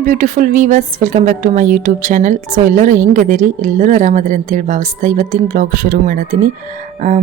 My beautiful viewers welcome back to my YouTube channel so ಎಲ್ಲರೂ ಹೆಂಗದಿರಿ ಎಲ್ಲರೂ ಆರಾಮದ್ರಿ ಅಂತೇಳಿ ಭಾವಿಸ್ತಾ ಇವತ್ತಿನ ಬ್ಲಾಗ್ ಶುರು ಮಾಡತ್ತೀನಿ.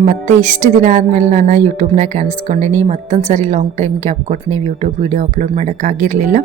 ಮತ್ತೆ ಇಷ್ಟು ದಿನ ಆದಮೇಲೆ ನಾನು ಯೂಟ್ಯೂಬ್ನಾಗ ಕಾಣಿಸ್ಕೊಂಡೀನಿ. ಮತ್ತೊಂದು ಸಾರಿ ಲಾಂಗ್ ಟೈಮ್ ಗ್ಯಾಪ್ ಕೊಟ್ಟು ನೀವು ಯೂಟ್ಯೂಬ್ ವೀಡಿಯೋ ಅಪ್ಲೋಡ್ ಮಾಡೋಕ್ಕಾಗಿರಲಿಲ್ಲ.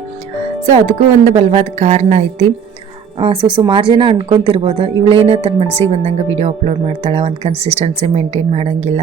ಸೊ ಅದಕ್ಕೂ ಒಂದು ಬಲವಾದ ಕಾರಣ ಐತಿ. ಸೊ ಸುಮಾರು ಜನ ಅನ್ಕೊಂತಿರ್ಬೋದು, ಇವಳೇನೋ ತನ್ನ ಮನಸ್ಸಿಗೆ ಬಂದಂಗೆ ವೀಡಿಯೋ ಅಪ್ಲೋಡ್ ಮಾಡ್ತಾಳೆ. ಒಂದು ಕನ್ಸಿಸ್ಟೆನ್ಸಿ ಮೇಂಟೈನ್ ಮಾಡೋಂಗಿಲ್ಲ.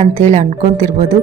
ಅಂಥೇಳಿ ಅಂದ್ಕೊತಿರ್ಬೋದು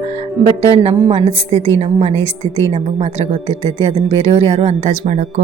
ಬಟ್ ನಮ್ಮ ಮನಸ್ಥಿತಿ ನಮ್ಮ ಮನೆ ಸ್ಥಿತಿ ನಮಗೆ ಮಾತ್ರ ಗೊತ್ತಿರ್ತೈತಿ. ಅದನ್ನು ಬೇರೆಯವ್ರು ಯಾರೂ ಅಂದಾಜು ಮಾಡೋಕ್ಕೂ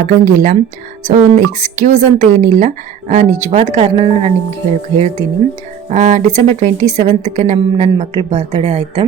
ಆಗಂಗಿಲ್ಲ. ಸೊ ಒಂದು ಎಕ್ಸ್ಕ್ಯೂಸ್ ಅಂತ ಏನಿಲ್ಲ. ನಿಜವಾದ ಕಾರಣನ ನಾನು ನಿಮ್ಗೆ ಹೇಳ್, ಹೇಳ್ತೀನಿ. ಡಿಸೆಂಬರ್ ಟ್ವೆಂಟಿ ಸೆವೆಂತ್ಗೆ ನಮ್ಮ ನನ್ನ ಮಕ್ಳ ಬರ್ತಡೇ ಆಯ್ತು.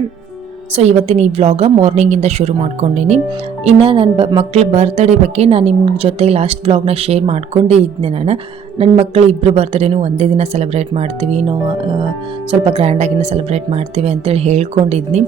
ಸೊ ಇವತ್ತಿನ ಈ ವ್ಲಾಗ ಮಾರ್ನಿಂಗಿಂದ ಶುರು ಮಾಡ್ಕೊಂಡೀನಿ. ಇನ್ನು ನನ್ನ ಬ ಮಕ್ಳ ಬರ್ತ್ಡೇ ಬಗ್ಗೆ ನಾನು ನಿಮ್ಮ ಜೊತೆ ಲಾಸ್ಟ್ ವ್ಲಾಗ್ನ ಶೇರ್ ಮಾಡ್ಕೊಂಡೇ ಇದ್ದೆ ನಾನು. ನನ್ನ ಮಕ್ಕಳು ಇಬ್ಬರು ಬರ್ತ್ಡೇನೂ ಒಂದೇ ದಿನ ಸೆಲೆಬ್ರೇಟ್ ಮಾಡ್ತೀವಿ. ನೋ ಸ್ವಲ್ಪ ಗ್ರ್ಯಾಂಡಾಗಿನ ಸೆಲೆಬ್ರೇಟ್ ಮಾಡ್ತೀವಿ ಅಂತೇಳಿ ಹೇಳ್ಕೊಂಡಿದ್ನಿ.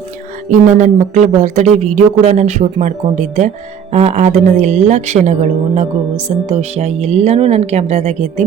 ಇನ್ನು ನನ್ನ ಮಕ್ಕಳ ಬರ್ತ್ಡೇ ವಿಡಿಯೋ ಕೂಡ ನಾನು ಶೂಟ್ ಮಾಡ್ಕೊಂಡಿದ್ದೆ. ಆ, ದಿನದ ಎಲ್ಲ ಕ್ಷಣಗಳು ನಗು ಸಂತೋಷ ಎಲ್ಲನೂ ನನ್ನ ಕ್ಯಾಮ್ರಾದಾಗ ಐತಿ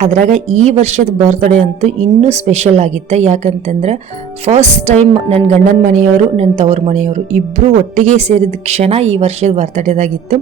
ಅದ್ರಾಗ ಈ ವರ್ಷದ ಬರ್ತ್ಡೇ ಅಂತೂ ಇನ್ನೂ ಸ್ಪೆಷಲ್ ಆಗಿತ್ತು. ಯಾಕಂತಂದ್ರೆ ಫಸ್ಟ್ ಟೈಮ್ ನನ್ನ ಗಂಡನ ಮನೆಯವರು ನನ್ನ ತವ್ರ ಮನೆಯವರು ಇಬ್ಬರು ಒಟ್ಟಿಗೆ ಸೇರಿದ ಕ್ಷಣ ಈ ವರ್ಷದ ಬರ್ತ್ಡೇದಾಗಿತ್ತು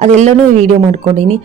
ಅದೆಲ್ಲನೂ ವೀಡಿಯೋ ಮಾಡ್ಕೊಂಡೀನಿ.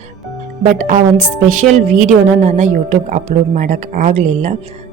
ಬಟ್ ಆ ಒಂದು ಸ್ಪೆಷಲ್ ವೀಡಿಯೋನ ನಾನು ಯೂಟ್ಯೂಬ್ ಅಪ್ಲೋಡ್ ಮಾಡೋಕ್ಕೆ ಆಗಲಿಲ್ಲ.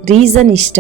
ರೀಸನ್ ಇಷ್ಟ.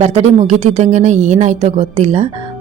ಬರ್ತ್ಡೇ ಮುಗೀತಿದ್ದಂಗೆ ಏನಾಯ್ತೋ ಗೊತ್ತಿಲ್ಲ.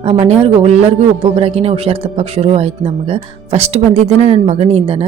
ಆ ಮನೆಯವ್ರಿಗೆ ಎಲ್ಲರಿಗೂ ಒಬ್ಬೊಬ್ಬರಾಗಿನೇ ಹುಷಾರು ತಪ್ಪಕ್ಕೆ ಶುರು ಆಯ್ತು ನಮ್ಗೆ. ಫಸ್ಟ್ ಬಂದಿದ್ದೇನೆ ನನ್ನ ಮಗನಿಂದನ.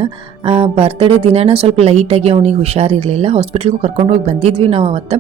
ಆ ಬರ್ತ್ಡೇ ದಿನನ ಸ್ವಲ್ಪ ಲೈಟಾಗಿ ಅವನಿಗೆ ಹುಷಾರಿರಲಿಲ್ಲ ಹಾಸ್ಪಿಟ್ಲ್ಗೂ ಕರ್ಕೊಂಡು ಹೋಗಿ ಬಂದಿದ್ವಿ ನಾವು ಅವತ್ತು.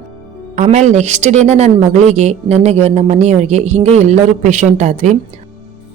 ಆಮೇಲೆ ನೆಕ್ಸ್ಟ್ ಡೇನ ನನ್ನ ಮಗಳಿಗೆ, ನನಗೆ ನಮ್ಮ ಮನೆಯವ್ರಿಗೆ ಹಿಂಗೆ ಎಲ್ಲರೂ ಪೇಷಂಟ್ ಆದ್ವಿ.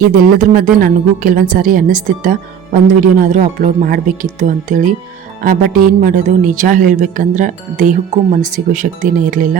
ಇದೆಲ್ಲದ್ರ ಮಧ್ಯೆ ನನಗೂ ಕೆಲವೊಂದು ಸಾರಿ ಅನ್ನಿಸ್ತಿತ್ತ. ಒಂದು ವಿಡಿಯೋನಾದರೂ ಅಪ್ಲೋಡ್ ಮಾಡಬೇಕಿತ್ತು ಅಂತೇಳಿ. ಬಟ್ ಏನು ಮಾಡೋದು? ನಿಜ ಹೇಳಬೇಕಂದ್ರೆ ದೇಹಕ್ಕೂ ಮನಸ್ಸಿಗೂ ಶಕ್ತಿನೇ ಇರಲಿಲ್ಲ.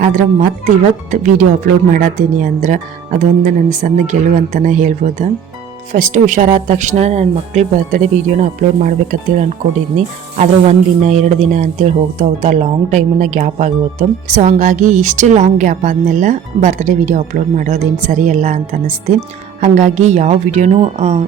ಆದ್ರೆ ಮತ್ತೆ ಇವತ್ತು ವಿಡಿಯೋ ಅಪ್ಲೋಡ್ ಮಾಡತ್ತೀನಿ ಅಂದ್ರೆ ಅದೊಂದು ನನ್ನ ಸಣ್ಣ ಗೆಲುವು ಅಂತಾನೆ ಹೇಳ್ಬೋದು. ಫಸ್ಟ್ ಹುಷಾರಾದ ತಕ್ಷಣ ನನ್ನ ಮಕ್ಳ ಬರ್ತ್ಡೇ ವಿಡಿಯೋನ ಅಪ್ಲೋಡ್ ಮಾಡ್ಬೇಕಂತೇಳಿ ಅನ್ಕೊಂಡಿದ್ನಿ. ಆದ್ರೆ ಒಂದು ದಿನ, ಎರಡು ದಿನ ಅಂತೇಳಿ ಹೋಗ್ತಾ ಹೋಗ್ತಾ ಲಾಂಗ್ ಟೈಮನ್ನ ಗ್ಯಾಪ್ ಆಗಿ ಹೋಯ್ತು ಸೊ ಹಂಗಾಗಿ ಇಷ್ಟು ಲಾಂಗ್ ಗ್ಯಾಪ್ ಆದ್ಮೇಲೆ ಬರ್ತ್ಡೇ ವಿಡಿಯೋ ಅಪ್ಲೋಡ್ ಮಾಡೋದೇನು ಸರಿಯಲ್ಲ ಅಂತ ಅನಿಸ್ತಿ. ಹಾಗಾಗಿ ಯಾವ ವಿಡಿಯೋನೂ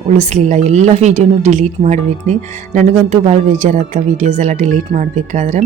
ಉಳಿಸ್ಲಿಲ್ಲ. ಎಲ್ಲ ವಿಡಿಯೋನು ಡಿಲೀಟ್ ಮಾಡಿಬಿಟ್ನಿ. ನನಗಂತೂ ಭಾಳ ಬೇಜಾರಾಗ್ತ ವೀಡಿಯೋಸ್ ಎಲ್ಲ ಡಿಲೀಟ್ ಮಾಡಬೇಕಾದ್ರೆ.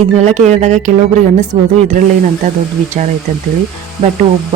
ಇದನ್ನೆಲ್ಲ ಕೇಳಿದಾಗ ಕೆಲವೊಬ್ರಿಗೆ ಅನ್ನಿಸ್ಬೋದು ಇದರಲ್ಲಿ ಏನಂತ ದೊಡ್ಡ ವಿಚಾರ ಐತೆ ಅಂತೇಳಿ ಬಟ್ ಒಬ್ಬ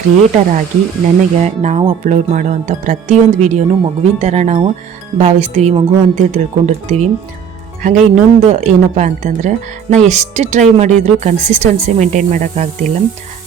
ಕ್ರಿಯೇಟರ್ ಆಗಿ ನನಗೆ ನಾವು ಅಪ್ಲೋಡ್ ಮಾಡುವಂಥ ಪ್ರತಿಯೊಂದು ವಿಡಿಯೋನು ಮಗುವಿನ ಥರ ನಾವು ಭಾವಿಸ್ತೀವಿ, ಮಗು ಅಂತೇಳಿ ತಿಳ್ಕೊಂಡಿರ್ತೀವಿ. ಹಾಗೆ ಇನ್ನೊಂದು ಏನಪ್ಪ ಅಂತಂದರೆ, ನಾ ಎಷ್ಟು ಟ್ರೈ ಮಾಡಿದರೂ ಕನ್ಸಿಸ್ಟೆನ್ಸಿ ಮೇಂಟೈನ್ ಮಾಡೋಕ್ಕಾಗ್ತಿಲ್ಲ.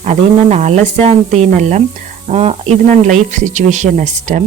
ಅದೇನು ನನ್ನ ಆಲಸ್ಯ ಅಂತ ಏನಲ್ಲ ಇದು ನನ್ನ ಲೈಫ್ ಸಿಚುವೇಶನ್ ಅಷ್ಟೆ.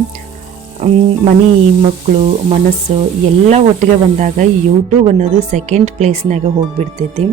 ಮನೆ ಮಕ್ಕಳು ಮನಸ್ಸು ಎಲ್ಲ ಒಟ್ಟಿಗೆ ಬಂದಾಗ ಯೂಟ್ಯೂಬ್ ಅನ್ನೋದು ಸೆಕೆಂಡ್ ಪ್ಲೇಸ್ನಾಗ ಹೋಗಿಬಿಡ್ತೈತಿ.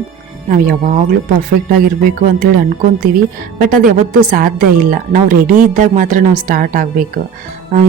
ನಾವು ಯಾವಾಗಲೂ ಪರ್ಫೆಕ್ಟ್ ಆಗಿರಬೇಕು ಅಂತೇಳಿ ಅನ್ಕೊತೀವಿ ಬಟ್ ಅದು ಯಾವತ್ತೂ ಸಾಧ್ಯ ಇಲ್ಲ. ನಾವು ರೆಡಿ ಇದ್ದಾಗ ಮಾತ್ರ ನಾವು ಸ್ಟಾರ್ಟ್ ಆಗಬೇಕು.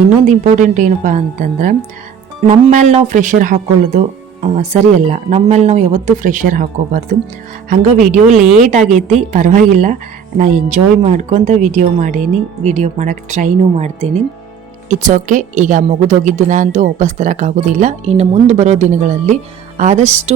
ಇನ್ನೊಂದು ಇಂಪಾರ್ಟೆಂಟ್ ಏನಪ್ಪ ಅಂತಂದ್ರೆ ನಮ್ಮ ಮೇಲೆ ನಾವು ಫ್ರೆಷರ್ ಹಾಕ್ಕೊಳ್ಳೋದು ಸರಿಯಲ್ಲ. ನಮ್ಮ ಮೇಲೆ ನಾವು ಯಾವತ್ತೂ ಫ್ರೆಷರ್ ಹಾಕೋಬಾರ್ದು ಹಂಗೆ ವಿಡಿಯೋ ಲೇಟ್ ಆಗೈತಿ, ಪರವಾಗಿಲ್ಲ. ನಾ ಎಂಜಾಯ್ ಮಾಡ್ಕೊತ ವಿಡಿಯೋ ಮಾಡೇನಿ. ವಿಡಿಯೋ ಮಾಡೋಕ್ಕೆ ಟ್ರೈನೂ ಮಾಡ್ತೀನಿ. ಇಟ್ಸ್ ಓಕೆ ಈಗ ಮುಗಿದು ಹೋಗಿದ್ದ ದಿನ ಅಂತೂ ವಾಪಸ್ ತರೋಕ್ಕಾಗೋದಿಲ್ಲ ಇನ್ನು ಮುಂದೆ ಬರೋ ದಿನಗಳಲ್ಲಿ ಆದಷ್ಟು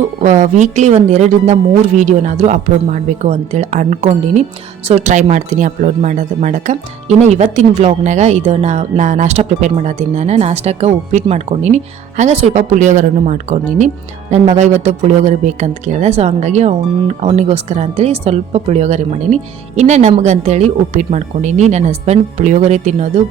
ವೀಕ್ಲಿ ಒಂದು ಎರಡರಿಂದ ಮೂರು ವೀಡಿಯೋನಾದರೂ ಅಪ್ಲೋಡ್ ಮಾಡಬೇಕು ಅಂತೇಳಿ ಅಂದ್ಕೊಂಡಿನಿ ಸೊ ಟ್ರೈ ಮಾಡ್ತೀನಿ ಅಪ್ಲೋಡ್ ಮಾಡೋದು ಮಾಡೋಕ್ಕೆ ಇನ್ನು ಇವತ್ತಿನ ವ್ಲಾಗ್ನಾಗ ಇದು ನಾ ನಾಷ್ಟ ಪ್ರಿಪೇರ್ ಮಾಡತ್ತೀನಿ ನಾನು. ನಾಷ್ಟಕ್ಕೆ ಉಪ್ಪಿಟ್ಟು ಮಾಡ್ಕೊಂಡಿನಿ. ಹಾಗೆ ಸ್ವಲ್ಪ ಪುಳಿಯೋಗರನ್ನು ಮಾಡ್ಕೊಂಡಿನಿ. ನನ್ನ ಮಗ ಇವತ್ತು ಪುಳಿಯೋಗರೆ ಬೇಕಂತ ಕೇಳಿದೆ. ಸೊ ಹಂಗಾಗಿ ಅವ್ನ, ಅವನಿಗೋಸ್ಕರ ಅಂತೇಳಿ ಸ್ವಲ್ಪ ಪುಳಿಯೋಗರೆ ಮಾಡೀನಿ. ಇನ್ನು ನಮಗಂತೇಳಿ ಉಪ್ಪಿಟ್ಟು ಮಾಡ್ಕೊಂಡಿನಿ. ನನ್ನ ಹಸ್ಬೆಂಡ್ ಪುಳಿಯೋಗರೆ ತಿನ್ನೋದು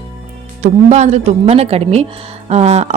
ತುಂಬ ಅಂದರೆ ತುಂಬಾ ಕಡಿಮೆ.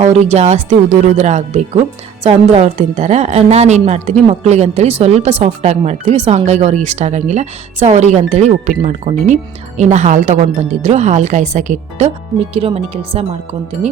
ಅವ್ರಿಗೆ ಜಾಸ್ತಿ ಉದುರು ಉದುರ ಆಗಬೇಕು. ಸೊ ಅಂದರೆ ಅವ್ರು ತಿಂತಾರೆ. ನಾನೇನು ಮಾಡ್ತೀನಿ ಮಕ್ಕಳಿಗೆ ಅಂತೇಳಿ ಸ್ವಲ್ಪ ಸಾಫ್ಟಾಗಿ ಮಾಡ್ತೀವಿ. ಸೊ ಹಂಗಾಗಿ ಅವ್ರಿಗೆ ಇಷ್ಟ ಆಗಂಗಿಲ್ಲ. ಸೊ ಅವ್ರಿಗೆ ಅಂತೇಳಿ ಉಪ್ಪಿಟ್ಟು ಮಾಡ್ಕೊಂಡಿನಿ. ಇನ್ನು ಹಾಲು ತೊಗೊಂಡು ಬಂದಿದ್ರು. ಹಾಲು ಕಾಯಿಸೋಕ್ಕಿಟ್ಟು ಮಿಕ್ಕಿರೋ ಮನೆ ಕೆಲಸ ಮಾಡ್ಕೊತೀನಿ.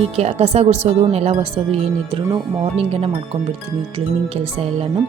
ಈ ಕಸ ಗುಡಿಸೋದು, ನೆಲ ಒರೆಸೋದು ಏನಿದ್ರು ಮಾರ್ನಿಂಗನ್ನು ಮಾಡ್ಕೊಂಡ್ಬಿಡ್ತೀನಿ. ಕ್ಲೀನಿಂಗ್ ಕೆಲಸ ಎಲ್ಲನೂ.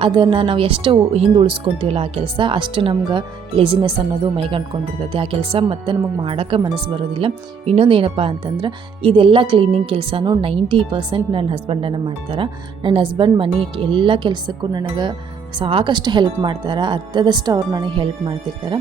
ಅದನ್ನು ನಾವು ಎಷ್ಟು ಹಿಂದೆ ಉಳಿಸ್ಕೊತೀವಲ್ಲ ಆ ಕೆಲಸ, ಅಷ್ಟು ನಮ್ಗೆ ಲೇಜಿನೆಸ್ ಅನ್ನೋದು ಮೈಗೆ ಅಂಟ್ಕೊಂಡ್ಬಿಡ್ತೈತಿ ಆ ಕೆಲಸ ಮತ್ತೆ ನಮಗೆ ಮಾಡೋಕ್ಕೆ ಮನಸ್ಸು ಬರೋದಿಲ್ಲ. ಇನ್ನೊಂದು ಏನಪ್ಪ ಅಂತಂದ್ರೆ, ಇದೆಲ್ಲ ಕ್ಲೀನಿಂಗ್ ಕೆಲಸನೂ ನೈಂಟಿ ಪರ್ಸೆಂಟ್ ನನ್ನ ಹಸ್ಬೆಂಡನ್ನು ಮಾಡ್ತಾರೆ. ನನ್ನ ಹಸ್ಬೆಂಡ್ ಮನೆ, ಎಲ್ಲ ಕೆಲಸಕ್ಕೂ ನನಗೆ ಸಾಕಷ್ಟು ಹೆಲ್ಪ್ ಮಾಡ್ತಾರೆ, ಅರ್ಧದಷ್ಟು ಅವ್ರು ನನಗೆ ಹೆಲ್ಪ್ ಮಾಡ್ತಿರ್ತಾರೆ.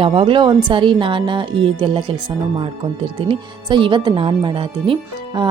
ಯಾವಾಗಲೂ ಒಂದು ಸಾರಿ ನಾನು ಇದೆಲ್ಲ ಕೆಲಸನೂ ಮಾಡ್ಕೊತಿರ್ತೀನಿ. ಸೊ ಇವತ್ತು ನಾನು ಮಾಡತ್ತೀನಿ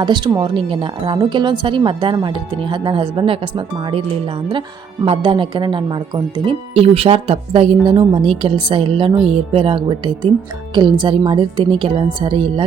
ಆದಷ್ಟು ಮಾರ್ನಿಂಗನ್ನು ನಾನು ಕೆಲವೊಂದು ಸಾರಿ ಮಧ್ಯಾಹ್ನ ಮಾಡಿರ್ತೀನಿ. ಅದು ನನ್ನ ಹಸ್ಬೆಂಡ್ ಅಕಸ್ಮಾತ್ ಮಾಡಿರಲಿಲ್ಲ ಅಂದ್ರೆ ಮಧ್ಯಾಹ್ನಕ್ಕೆ ನಾನು ಮಾಡ್ಕೊತೀನಿ. ಈ ಹುಷಾರು ತಪ್ಪದಾಗಿಂದನೂ ಮನೆ ಕೆಲಸ ಎಲ್ಲನೂ ಏರ್ಪೇರ್ ಆಗಿಬಿಟ್ಟೈತಿ. ಕೆಲವೊಂದು ಸಾರಿ ಮಾಡಿರ್ತೀನಿ ಕೆಲವೊಂದು ಸಾರಿ ಇಲ್ಲ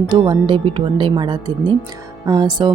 ಅಂತೂ ಒನ್ ಡೇ ಬಿಟ್ಟು ಒನ್ ಡೇ ಮಾಡತ್ತೀನಿ ಸೊ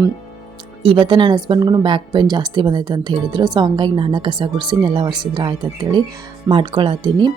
ಇವತ್ತು ನನ್ನ ಹಸ್ಬೆಂಡ್ಗೂ ಬ್ಯಾಕ್ ಪೇನ್ ಜಾಸ್ತಿ ಬಂದೈತೆ ಅಂತ ಹೇಳಿದರು. ಸೊ ಹಂಗಾಗಿ ನಾನು ಕಸ ಗುಡಿಸಿ ನೆಲ ಒರೆಸಿದ್ರೆ ಆಯ್ತು ಅಂತೇಳಿ ಮಾಡ್ಕೊಳತ್ತೀನಿ.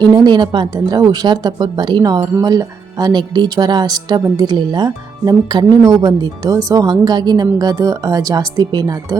ಇನ್ನೊಂದು ಏನಪ್ಪ ಅಂತಂದ್ರೆ, ಹುಷಾರು ತಪ್ಪೋದು ಬರೀ ನಾರ್ಮಲ್ ನೆಗಡಿ ಜ್ವರ ಅಷ್ಟೇ ಬಂದಿರಲಿಲ್ಲ. ನಮ್ಮ ಕಣ್ಣು ನೋವು ಬಂದಿತ್ತು. ಸೊ ಹಾಗಾಗಿ ನಮ್ಗೆ ಅದು ಜಾಸ್ತಿ ಪೇನ್ ಆಯ್ತು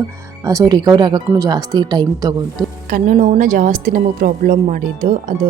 ಸೊ ರಿಕವರಿ ಆಗೋಕ್ಕೂ ಜಾಸ್ತಿ ಟೈಮ್ ತೊಗೊಂತು. ಕಣ್ಣು ನೋವನ್ನ ಜಾಸ್ತಿ ನಮಗೆ ಪ್ರಾಬ್ಲಮ್ ಮಾಡಿದ್ದು. ಅದು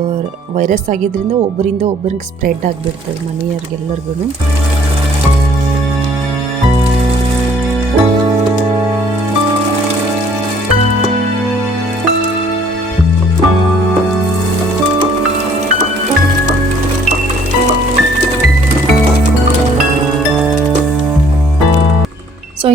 ವೈರಸ್ ಆಗಿದ್ದರಿಂದ ಒಬ್ಬರಿಂದ ಒಬ್ಬರಿಗೆ ಸ್ಪ್ರೆಡ್ ಆಗಿಬಿಡ್ತದೆ ಮನೆಯವ್ರಿಗೆಲ್ಲರಿಗೂ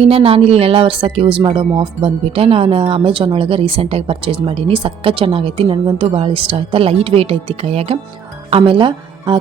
ಇನ್ನು ನಾನಿಲ್ಲಿ ನೆಲ ಒರ್ಸಕ್ಕೆ ಯೂಸ್ ಮಾಡೋ ಮಾಫ್ ಬಂದುಬಿಟ್ಟೆ. ನಾನು ಅಮೆಝಾನ್ ಒಳಗೆ ರೀಸೆಂಟಾಗಿ ಪರ್ಚೇಸ್ ಮಾಡೀನಿ. ಸಕ್ಕ ಚೆನ್ನಾಗೈತಿ. ನನಗಂತೂ ಭಾಳ ಇಷ್ಟ ಆಯ್ತಾ. ಲೈಟ್ ವೆಯ್ಟ್ ಐತಿ ಕೈಯಾಗ. ಆಮೇಲೆ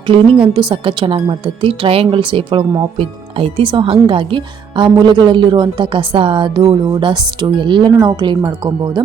ಕ್ಲೀನಿಂಗ್ ಅಂತೂ ಸಖತ್ ಚೆನ್ನಾಗಿ ಮಾಡ್ತೈತಿ. ಟ್ರಯಾಂಗಲ್ ಸೇಫ್ ಒಳಗೆ ಮಾಪ್ ಇದ್ ಐತಿ. ಸೊ ಹಾಗಾಗಿ ಆ ಮೂಲೆಗಳಲ್ಲಿರುವಂಥ ಕಸ, ಧೂಳು ಡಸ್ಟು ಎಲ್ಲನೂ ನಾವು ಕ್ಲೀನ್ ಮಾಡ್ಕೊಬೋದು.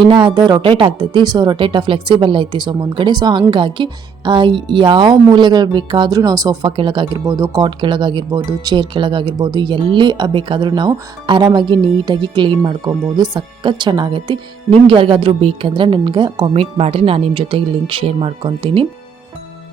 ಏನೋ ಅದು ರೊಟೇಟ್ ಆಗ್ತೈತಿ ಸೊ ರೊಟೇಟ್ ಫ್ಲೆಕ್ಸಿಬಲ್ ಐತಿ. ಸೊ ಮುಂದ್ಗಡೆ. ಸೊ ಹಾಗಾಗಿ ಯಾವ ಮೂಲೆಗಳು ಬೇಕಾದರೂ ನಾವು ಸೋಫಾ ಕೆಳಗಾಗಿರ್ಬೋದು ಕಾಟ್ ಕೆಳಗಾಗಿರ್ಬೋದು ಚೇರ್ ಕೆಳಗಾಗಿರ್ಬೋದು, ಎಲ್ಲಿ ಬೇಕಾದರೂ ನಾವು ಆರಾಮಾಗಿ ನೀಟಾಗಿ ಕ್ಲೀನ್ ಮಾಡ್ಕೊಬೋದು. ಸಖತ್ ಚೆನ್ನಾಗೈತಿ. ನಿಮ್ಗೆ ಯಾರಿಗಾದರೂ ಬೇಕಂದ್ರೆ ನನಗೆ ಕಾಮೆಂಟ್ ಮಾಡಿರಿ. ನಾನು ನಿಮ್ಮ ಜೊತೆಗೆ ಲಿಂಕ್ ಶೇರ್ ಮಾಡ್ಕೊತೀನಿ.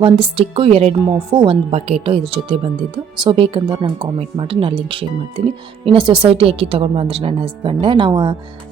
ಒಂದು ಸ್ಟಿಕ್ಕು, ಎರಡು ಮೋಫು, ಒಂದು ಬಕೆಟು ಇದ್ರ ಜೊತೆ ಬಂದಿದ್ದು. ಸೊ ಬೇಕಂದ್ರೆ ನಾನು ಕಾಮೆಂಟ್ ಮಾಡಿ ನಾನು ಲಿಂಕ್ ಶೇರ್ ಮಾಡ್ತೀನಿ. ಇನ್ನು ಸೊಸೈಟಿ ಅಕ್ಕಿ ತೊಗೊಂಡು ಬಂದ್ರೆ ನನ್ನ ಹಸ್ಬೆಂಡೆ ನಾವು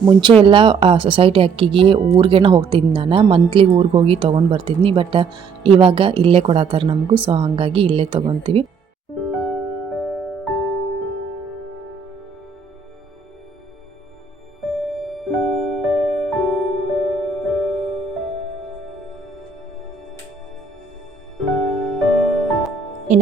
ಮುಂಚೆ ಎಲ್ಲ, ಆ ಸೊಸೈಟಿ ಅಕ್ಕಿಗೆ ಊರಿಗೆನ ಹೋಗ್ತಿದ್ದೆ ನಾನು. ಮಂತ್ಲಿ ಊರಿಗೆ ಹೋಗಿ ತೊಗೊಂಡು ಬರ್ತಿದ್ನಿ ಬಟ್ ಇವಾಗ ಇಲ್ಲೇ ಕೊಡತ್ತಾರೆ ನಮಗೂ ಸೊ ಹಾಗಾಗಿ ಇಲ್ಲೇ ತೊಗೊತೀವಿ.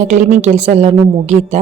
ಇನ್ನು ಕ್ಲೀನಿಂಗ್ ಕೆಲಸ ಎಲ್ಲನೂ ಮುಗೀತಾ,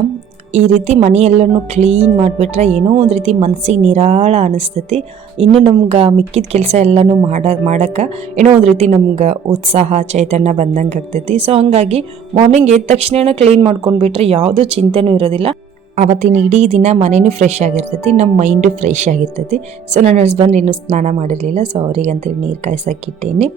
ಈ ರೀತಿ ಮನೆಯೆಲ್ಲನೂ ಕ್ಲೀನ್ ಮಾಡಿಬಿಟ್ರೆ ಏನೋ ಒಂದು ರೀತಿ ಮನಸ್ಸಿಗೆ ನಿರಾಳ ಅನಿಸ್ತೈತಿ. ಇನ್ನು ನಮ್ಗೆ ಮಿಕ್ಕಿದ ಕೆಲಸ ಎಲ್ಲನೂ ಮಾಡ ಮಾಡೋಕ್ಕೆ ಏನೋ ಒಂದು ರೀತಿ ನಮ್ಗೆ ಉತ್ಸಾಹ, ಚೈತನ್ಯ ಬಂದಂಗೆ ಆಗ್ತೈತಿ. ಸೊ ಹಂಗಾಗಿ ಮಾರ್ನಿಂಗ್ ಎದ್ದ ತಕ್ಷಣ ಕ್ಲೀನ್ ಮಾಡ್ಕೊಂಡ್ಬಿಟ್ರೆ ಯಾವುದೂ ಚಿಂತೆನೂ ಇರೋದಿಲ್ಲ. ಅವತ್ತಿನ ಇಡೀ ದಿನ ಮನೇನೂ ಫ್ರೆಶ್ ಆಗಿರ್ತೈತಿ ನಮ್ಮ ಮೈಂಡು ಫ್ರೆಶ್ ಆಗಿರ್ತೈತಿ. ಸೊ ನನ್ನ ಹಸ್ಬೆಂಡ್ ಇನ್ನೂ ಸ್ನಾನ ಮಾಡಿರಲಿಲ್ಲ ಸೊ ಅವ್ರಿಗಂತೇಳಿ ನೀರು ಕಾಯ್ಸಕ್ಕಿಟ್ಟೇನಿ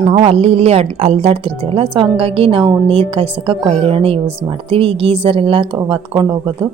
ನಾವು ಅಲ್ಲಿ ಇಲ್ಲಿ ಅಡ್, ಅಲ್ದಾಡ್ತಿರ್ತೀವಲ್ಲ? ಸೊ ಹಂಗಾಗಿ ನಾವು ನೀರು ಕಾಯ್ಸೋಕೆ ಕೊಯ್ಲನ್ನೇ ಯೂಸ್ ಮಾಡ್ತೀವಿ. ಈ ಗೀಸರ್ ಎಲ್ಲ ಹೊತ್ಕೊಂಡು ಹೋಗೋದು.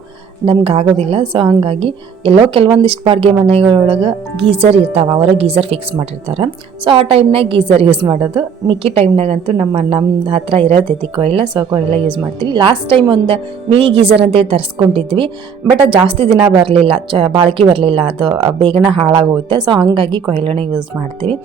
ನಮ್ಗೆ ಆಗೋದಿಲ್ಲ ಸೊ ಹಂಗಾಗಿ ಎಲ್ಲೋ ಕೆಲವೊಂದಿಷ್ಟು ಬಾಡಿಗೆ ಮನೆಗಳೊಳಗೆ ಗೀಸರ್ ಇರ್ತಾವೆ, ಅವರ ಗೀಸರ್ ಫಿಕ್ಸ್ ಮಾಡಿರ್ತಾರೆ. ಸೊ ಆ ಟೈಮ್ನಾಗ ಗೀಸರ್ ಯೂಸ್ ಮಾಡೋದು. ಮಿಕ್ಕಿ ಟೈಮ್ನಾಗಂತೂ ನಮ್ಮ ನಮ್ಮ ಹತ್ರ ಇರೋದೈತಿ ಕೊಯ್ಲ. ಸೊ ಕೊಯ್ಲ ಯೂಸ್ ಮಾಡ್ತೀವಿ. ಲಾಸ್ಟ್ ಟೈಮ್ ಒಂದು ಮಿನಿ ಗೀಸರ್ ಅಂತೇಳಿ ತರಿಸ್ಕೊಂಡಿದ್ವಿ. ಬಟ್ ಅದು ಜಾಸ್ತಿ ದಿನ ಬರಲಿಲ್ಲ. ಚ, ಬಾಳಿಕೆ ಬರಲಿಲ್ಲ. ಅದು ಬೇಗನೆ ಹಾಳಾಗೋಗುತ್ತೆ. ಸೊ ಹಂಗಾಗಿ ಕೊಯ್ಲನೇ ಯೂಸ್ ಮಾಡ್ತೀವಿ.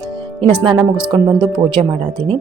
ಇನ್ನು ಸ್ನಾನ ಮುಗಿಸ್ಕೊಂಡು ಬಂದು ಪೂಜೆ ಮಾಡತ್ತೀನಿ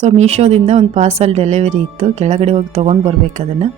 ಸೊ ಮೀಶೋದಿಂದ ಒಂದು ಪಾರ್ಸಲ್ ಡೆಲಿವರಿ ಇತ್ತು. ಕೆಳಗಡೆ ಹೋಗಿ ತೊಗೊಂಡು ಬರಬೇಕು ಅದನ್ನು.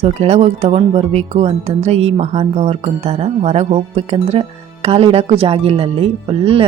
ಸೊ ಕೆಳಗೆ ಹೋಗಿ ತೊಗೊಂಡು ಬರಬೇಕು ಅಂತಂದರೆ ಈ ಮಹಾನ್ ಭಾವರ್ ಕುಂತಾರ. ಹೊರಗೆ ಹೋಗ್ಬೇಕಂದ್ರೆ ಕಾಲಿಡೋಕ್ಕೂ ಜಾಗಿಲ್ಲ ಅಲ್ಲಿ. ಫುಲ್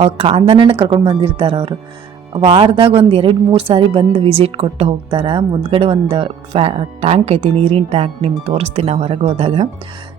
ಅವ್ರ ಕಾಂದನ ಕರ್ಕೊಂಡು ಬಂದಿರ್ತಾರೆ ಅವರು. ವಾರದಾಗ ಒಂದು ಎರಡು, ಮೂರು ಸಾರಿ ಬಂದು ವಿಸಿಟ್ ಕೊಟ್ಟು ಹೋಗ್ತಾರೆ. ಮುಂದ್ಗಡೆ ಒಂದು ಫ್ಯಾ ಟ್ಯಾಂಕ್ ಐತಿ, ನೀರಿನ ಟ್ಯಾಂಕ್ ನಿಮ್ಗೆ ತೋರಿಸ್ತೀನಿ ನಾವು ಹೊರಗೆ ಹೋದಾಗ.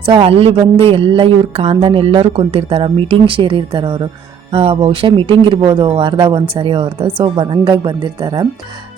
ಸೊ ಅಲ್ಲಿ ಬಂದು ಎಲ್ಲ ಇವ್ರ ಕಾಂದನ ಎಲ್ಲರೂ ಕುಂತಿರ್ತಾರೆ. ಮೀಟಿಂಗ್ ಶೇರ್ ಇರ್ತಾರೆ ಅವರು. ಬಹುಶಃ ಮೀಟಿಂಗ್ ಇರ್ಬೋದು ವಾರದಾಗ ಒಂದು ಸರಿ ಅವ್ರದ್ದು ಸೊ ಹಂಗಾಗಿ ಬಂದಿರ್ತಾರೆ.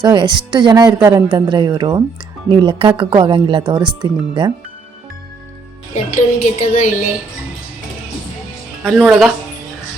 ಸೊ ಎಷ್ಟು ಜನ ಇರ್ತಾರೆ ಅಂತಂದ್ರೆ ಇವರು ನೀವು ಲೆಕ್ಕ ಹಾಕೋಕ್ಕೂ ಆಗಂಗಿಲ್ಲ ತೋರಿಸ್ತೀನಿ ನಿಮ್ಗೆ. ಅಲ್ಲಿ ನೋಡಗ.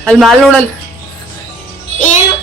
ಅಲ್ಲಿ ಮಾಲ್ ನೋಡಲ್. ಏನು?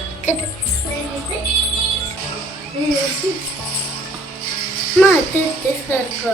ಮಾತು ಸರ್ಕೊ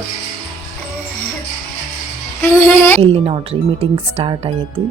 ಇಲ್ಲಿ ನೋಡ್ರಿ ಮೀಟಿಂಗ್ ಸ್ಟಾರ್ಟ್ ಆಗೈತಿ.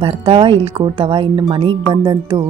ಬರ್ತಾವ, ಇಲ್ಲಿ ಕೂಡ್ತಾವ, ಇನ್ನು ಮನೆಗೆ ಬಂದಂತೂ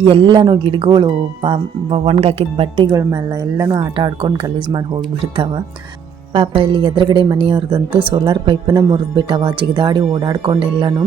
ಎಲ್ಲನೂ ಗಿಡಗಳು ಒಣಗಾಕಿದ ಬಟ್ಟೆಗಳ ಮೇಲೆ ಎಲ್ಲನೂ ಆಟ ಆಡ್ಕೊಂಡು ಗಲೀಜು ಮಾಡಿ ಹೋಗಿಬಿಡ್ತಾವ. ಪಾಪ ಇಲ್ಲಿ ಎದುರುಗಡೆ ಮನೆಯವ್ರದಂತೂ ಸೋಲಾರ್ ಪೈಪನ್ನ ಮುರಿದ್ಬಿಟ್ಟವ, ಜಿಗಿದಾಡಿ ಓಡಾಡ್ಕೊಂಡು ಎಲ್ಲನೂ.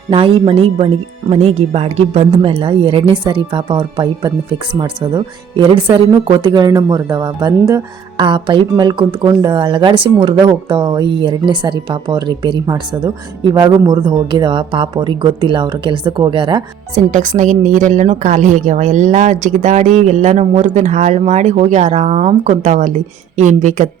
ನಾ ಈ ಮನೆಗೆ ಬಣಿ, ಮನೆಗೆ ಬಾಡಿಗೆ ಬಂದ ಮೇಲೆ ಎರಡನೇ ಸಾರಿ ಪಾಪ ಅವ್ರ ಪೈಪ್ ಅದನ್ನ ಫಿಕ್ಸ್ ಮಾಡಿಸೋದು. ಎರಡು ಸಾರಿನೂ ಕೋತಿಗಳನ್ನ ಮುರಿದವ. ಬಂದು ಆ ಪೈಪ್ ಮೇಲೆ ಕುಂತ್ಕೊಂಡು ಅಲಗಾಡಿಸಿ ಮುರಿದ ಹೋಗ್ತಾವ ಈ ಎರಡನೇ ಸಾರಿ ಪಾಪ ಅವ್ರು ರಿಪೇರಿ ಮಾಡಿಸೋದು. ಇವಾಗೂ ಮುರಿದು ಹೋಗಿದವ. ಪಾಪ ಅವ್ರಿಗೆ ಗೊತ್ತಿಲ್ಲ ಅವರು ಕೆಲಸಕ್ಕೆ ಹೋಗ್ಯಾರ. ಸಿಂಟೆಕ್ಸ್ನಾಗಿನ ನೀರೆಲ್ಲನೂ ಖಾಲಿ ಆಗ್ಯಾವ. ಎಲ್ಲ ಜಿಗಿದಾಡಿ ಎಲ್ಲನೂ ಮುರಿದನ್ನ ಹಾಳು ಮಾಡಿ ಹೋಗಿ ಆರಾಮ್ ಕುಂತಾವ ಅಲ್ಲಿ. ಏನು ಬೇಕದ್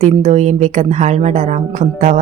ತಿಂದು, ಏನು ಬೇಕದ್ನ ಹಾಳು ಮಾಡಿ ಆರಾಮ್ ಕುಂತಾವ.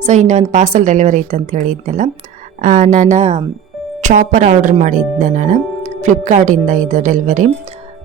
ಸೊ ಇನ್ನೊಂದು ಪಾರ್ಸಲ್ ಡೆಲಿವರಿ ಐತೆ ಅಂತ ಹೇಳಿದ್ನಲ್ಲ. ನಾನು ಚಾಪರ್ ಆರ್ಡರ್ ಮಾಡಿದ್ದೆ ನಾನು. ಫ್ಲಿಪ್ಕಾರ್ಟಿಂದ ಇದು ಡೆಲಿವರಿ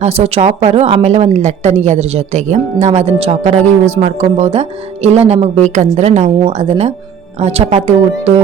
ಸೊ ಚಾಪರು ಆಮೇಲೆ ಒಂದು ಲಟ್ಟನಿಗೆ ಅದ್ರ ಜೊತೆಗೆ. ನಾವು ಅದನ್ನು ಚಾಪರಾಗಿ ಯೂಸ್ ಮಾಡ್ಕೊಬೋದಾ ಇಲ್ಲ ನಮಗೆ ಬೇಕಂದ್ರೆ ನಾವು ಅದನ್ನು ಚಪಾತಿ ಉಟ್ಟು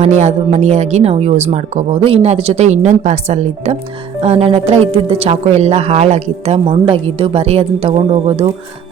ಮನೆ ಅದು ಮನೆಯಾಗಿ ನಾವು ಯೂಸ್ ಮಾಡ್ಕೋಬೋದು. ಇನ್ನು ಅದ್ರ ಜೊತೆ ಇನ್ನೊಂದು ಪಾರ್ಸಲ್ ಇತ್ತು. ನನ್ನ ಹತ್ರ ಇದ್ದಿದ್ದ ಚಾಕು ಎಲ್ಲ ಹಾಳಾಗಿತ್ತು, ಮೊಂಡಾಗಿದ್ದು, ಬರೀ ಅದನ್ನ ತೊಗೊಂಡು ಹೋಗೋದು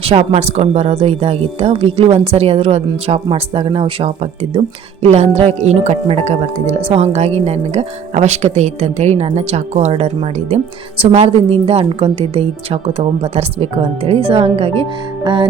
ಶಾಪ್ ಮಾಡಿಸ್ಕೊಂಡು ಬರೋದು ಇದಾಗಿತ್ತು. ವೀಕ್ಲಿ ಒಂದು ಸರಿ ಆದರೂ ಅದನ್ನ ಶಾಪ್ ಮಾಡಿಸಿದಾಗ ನಾವು ಶಾಪ್ ಆಗ್ತಿದ್ದು ಇಲ್ಲಾಂದ್ರೆ ಏನು ಕಟ್ ಮಾಡೋಕ್ಕೆ ಬರ್ತಿದ್ದಿಲ್ಲ. ಸೊ ಹಾಗಾಗಿ ನನಗೆ ಅವಶ್ಯಕತೆ ಇತ್ತು ಅಂತೇಳಿ ನಾನು ಚಾಕು ಆರ್ಡರ್ ಮಾಡಿದ್ದೆ. ಸುಮಾರು ದಿನದಿಂದ ಅಂದ್ಕೊತಿದ್ದೆ ಈ ಚಾಕು ತೊಗೊಂಬ ತರಿಸ್ಬೇಕು ಅಂತೇಳಿ. ಸೊ ಹಾಗಾಗಿ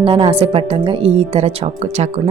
ನಾನು ಆಸೆ ಪಟ್ಟಂಗೆ ಈ ಥರ ಚಾಕು, ಚಾಕುನ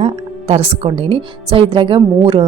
ತರಿಸ್ಕೊಂಡೀನಿ. ಸೊ ಇದ್ರಾಗ ಮೂರು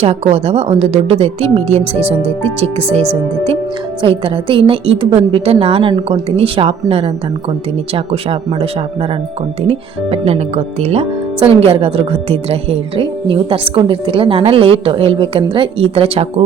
ಚಾಕು ಅದಾವ. ಒಂದು ದೊಡ್ಡದೈತಿ ಮೀಡಿಯಮ್ ಸೈಜ್ ಒಂದೈತಿ, ಚಿಕ್ಕ ಸೈಜ್ ಒಂದೈತಿ. ಸೊ ಈ ಥರ ಐತಿ. ಇನ್ನು ಇದು ಬಂದ್ಬಿಟ್ಟು ನಾನು ಅನ್ಕೊತೀನಿ ಶಾರ್ಪ್ನರ್ ಅಂತ ಅನ್ಕೊತೀನಿ. ಚಾಕು ಶಾರ್ಪ್ ಮಾಡೋ ಶಾರ್ಪ್ನರ್ ಅನ್ಕೊತೀನಿ. ಬಟ್ ನನಗೆ ಗೊತ್ತಿಲ್ಲ. ಸೊ ನಿಮ್ಗೆ ಯಾರಿಗಾದ್ರೂ ಗೊತ್ತಿದ್ರೆ ಹೇಳ್ರಿ. ನೀವು ತರಿಸ್ಕೊಂಡಿರ್ತಿಲ್ಲ ನಾನು ಲೇಟು ಹೇಳ್ಬೇಕಂದ್ರೆ ಈ ಥರ ಚಾಕು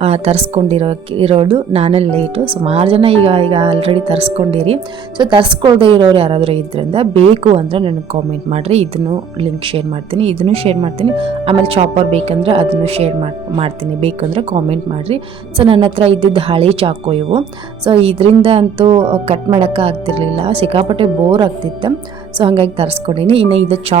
ತರಿಸ್ಕೊಂಡಿರೋ ಇರೋದು ನಾನೇ ಲೇಟು ಸುಮಾರು ಜನ ಈಗ ಈಗ ಆಲ್ರೆಡಿ ತರಿಸ್ಕೊಂಡಿರಿ. ಸೊ ತರಿಸ್ಕೊಳ್ದೇ ಇರೋರು ಯಾರಾದರೂ ಇದ್ರಿಂದ ಬೇಕು ಅಂದರೆ ನನಗೆ ಕಾಮೆಂಟ್ ಮಾಡಿರಿ. ಇದನ್ನು ಲಿಂಕ್ ಶೇರ್ ಮಾಡ್ತೀನಿ. ಇದನ್ನು ಶೇರ್ ಮಾಡ್ತೀನಿ. ಆಮೇಲೆ ಚಾಪರ್ ಬೇಕಂದ್ರೆ ಅದನ್ನು ಶೇರ್ ಮಾಡ್ತೀನಿ ಮಾಡ್ತೀನಿ. ಬೇಕಂದರೆ ಕಾಮೆಂಟ್ ಮಾಡಿರಿ. ಸೊ ನನ್ನ ಹತ್ರ ಇದ್ದಿದ್ದು ಹಳೆ ಚಾಕು ಇವು. ಸೊ ಇದರಿಂದ ಅಂತೂ ಕಟ್ ಮಾಡೋಕ್ಕೆ ಆಗ್ತಿರ್ಲಿಲ್ಲ. ಸಿಕ್ಕಾಪಟ್ಟೆ ಬೋರ್ ಆಗ್ತಿತ್ತು. ಸೊ ಹಂಗಾಗಿ ತರಿಸ್ಕೊಂಡಿನಿ. ಇನ್ನು ಇದು ಚಾ,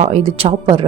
ಇದು ಚಾಪರ್.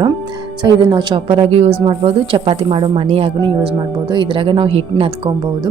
ಸೊ ಇದನ್ನು ನಾವು ಚಾಪರಾಗಿ ಯೂಸ್ ಮಾಡ್ಬೋದು. ಚಪಾತಿ ಮಾಡೋ ಮನೆಯಾಗೂ ಯೂಸ್ ಮಾಡ್ಬೋದು. ಇದ್ರಾಗ ನಾವು ಹಿಟ್ಟನ್ನ ಹತ್ಕೊಬೋದು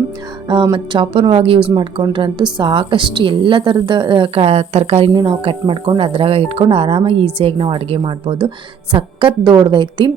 ಮತ್ತು ಚಾಪರ್ವಾಗಿ ಯೂಸ್ ಮಾಡ್ಕೊಂಡ್ರಂತೂ ಸಾಕಷ್ಟು ಎಲ್ಲ ಥರದ ಕ, ತರಕಾರಿನೂ ನಾವು ಕಟ್ ಮಾಡ್ಕೊಂಡು ಅದ್ರಾಗ ಇಟ್ಕೊಂಡು ಆರಾಮಾಗಿ ಈಸಿಯಾಗಿ ನಾವು ಅಡುಗೆ ಮಾಡ್ಬೋದು. ಸಖತ್ ದೊಡ್ಡದೈತಿ.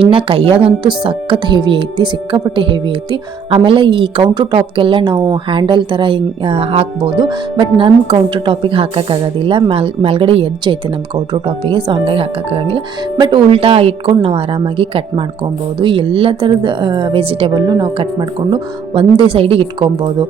ಇನ್ನು ಕೈಯಾಗಂತೂ ಸಖತ್ ಹೆವಿ ಐತಿ, ಸಿಕ್ಕಾಪಟ್ಟೆ ಹೆವಿ ಐತಿ. ಆಮೇಲೆ ಈ ಕೌಂಟ್ರ್ ಟಾಪ್ಗೆಲ್ಲ ನಾವು ಹ್ಯಾಂಡಲ್ ಥರ ಹಿಂಗೆ ಹಾಕ್ಬೋದು. ಬಟ್ ನಮ್ಮ ಕೌಂಟ್ರ್ ಟಾಪಿಗೆ ಹಾಕೋಕ್ಕಾಗೋದಿಲ್ಲ ಮ್ಯಾಲ್ ಮೇಲ್ಗಡೆ ಎಡ್ಜ್ ಐತೆ ನಮ್ಮ ಕೌಂಟ್ರ್ ಟಾಪಿಗೆ ಸೊ ಹಂಗಾಗಿ ಹಾಕೋಕ್ಕಾಗಂಗಿಲ್ಲ ಬಟ್ ಉಲ್ಟಾ ಇಟ್ಕೊಂಡು ನಾವು ಆರಾಮಾಗಿ ಕಟ್ ಮಾಡ್ಕೊಬೋದು. ಎಲ್ಲ ಥರದ ವೆಜಿಟೇಬಲ್ಲು ನಾವು ಕಟ್ ಮಾಡಿಕೊಂಡು ಒಂದೇ ಸೈಡಿಗೆ ಇಟ್ಕೊಬೋದು.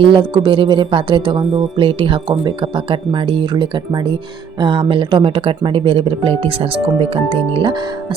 ಎಲ್ಲದಕ್ಕೂ ಬೇರೆ ಬೇರೆ ಪಾತ್ರೆ ತೊಗೊಂಡು ಪ್ಲೇಟಿಗೆ ಹಾಕ್ಕೊಬೇಕಪ್ಪ. ಕಟ್ ಮಾಡಿ, ಈರುಳ್ಳಿ ಕಟ್ ಮಾಡಿ ಆಮೇಲೆ ಟೊಮೆಟೊ ಕಟ್ ಮಾಡಿ ಬೇರೆ ಬೇರೆ ಪ್ಲೇಟಿಗೆ ಸರಿಸ್ಕೊಬೇಕಂತೇನಿಲ್ಲ.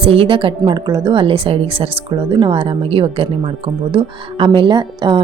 ಸೀದಾ ಕಟ್ ಮಾಡ್ಕೊಳ್ಳೋದು, ಅಲ್ಲೇ ಸೈಡಿಗೆ ಸರಿಸ್ಕೊಳ್ಳೋದು, ನಾವು ಆರಾಮಾಗಿ ಒಗ್ಗರಣೆ ಮಾಡ್ಕೊಬೋದು. ಆಮೇಲೆ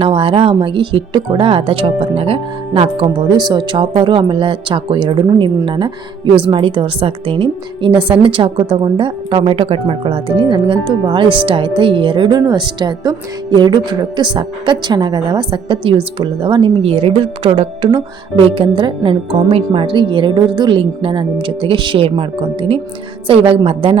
ನಾವು ಆರಾಮಾಗಿ ಹಿಟ್ಟು ಕೂಡ ಅದ ಚಾಪರ್ನಾಗ ನಾದ್ಕೊಬೋದು. ಸೊ, ಚಾಪರು, ಆಮೇಲೆ ಚಾಕು ಎರಡೂ ನಿಮ್ಗೆ ನಾನು ಯೂಸ್ ಮಾಡಿ ತೋರ್ಸಾಕ್ತೀನಿ. ಇನ್ನು ಸಣ್ಣ ಚಾಕು ತೊಗೊಂಡು ಟೊಮೆಟೊ ಕಟ್ ಮಾಡ್ಕೊಳತ್ತೀನಿ. ನನಗಂತೂ ಭಾಳ ಇಷ್ಟ ಆಯಿತು. ಎರಡೂ ಅಷ್ಟೇ ಆಯಿತು. ಎರಡು ಪ್ರಾಡಕ್ಟು ಸಖತ್ ಚೆನ್ನಾಗದಾವ, ಸಖತ್ ಯೂಸ್ಫುಲ್ ಅದಾವ. ನಿಮಗೆ ಎರಡು ಪ್ರಾಡಕ್ಟು ಬೇಕಂದ್ರೆ ನನಗೆ ಕಾಮೆಂಟ್ ಮಾಡಿರಿ. ಎರಡರದ್ದು ಲಿಂಕ್ನ ನಾನು ನಿಮ್ಮ ಜೊತೆಗೆ ಶೇರ್ ಮಾಡ್ಕೊತೀನಿ. ಸೊ ಇವಾಗ ಮಧ್ಯಾಹ್ನ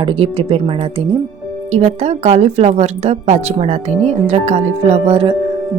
ಅಡುಗೆ ಪ್ರಿಪೇರ್ ಮಾಡತ್ತೀನಿ. ಇವತ್ತು ಕಾಲಿಫ್ಲವರ್ದು ಬಾಜಿ ಮಾಡತ್ತೀನಿ ಅಂದರೆ ಕಾಲಿಫ್ಲವರ್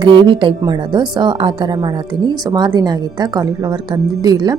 ಗ್ರೇವಿ ಟೈಪ್ ಮಾಡೋದು. ಸೊ ಆ ಥರ ಮಾಡತ್ತೀನಿ ಸುಮಾರು ದಿನ ಆಗಿತ್ತು ಕಾಲಿಫ್ಲವರ್ ತಂದಿದ್ದು ಇಲ್ಲ.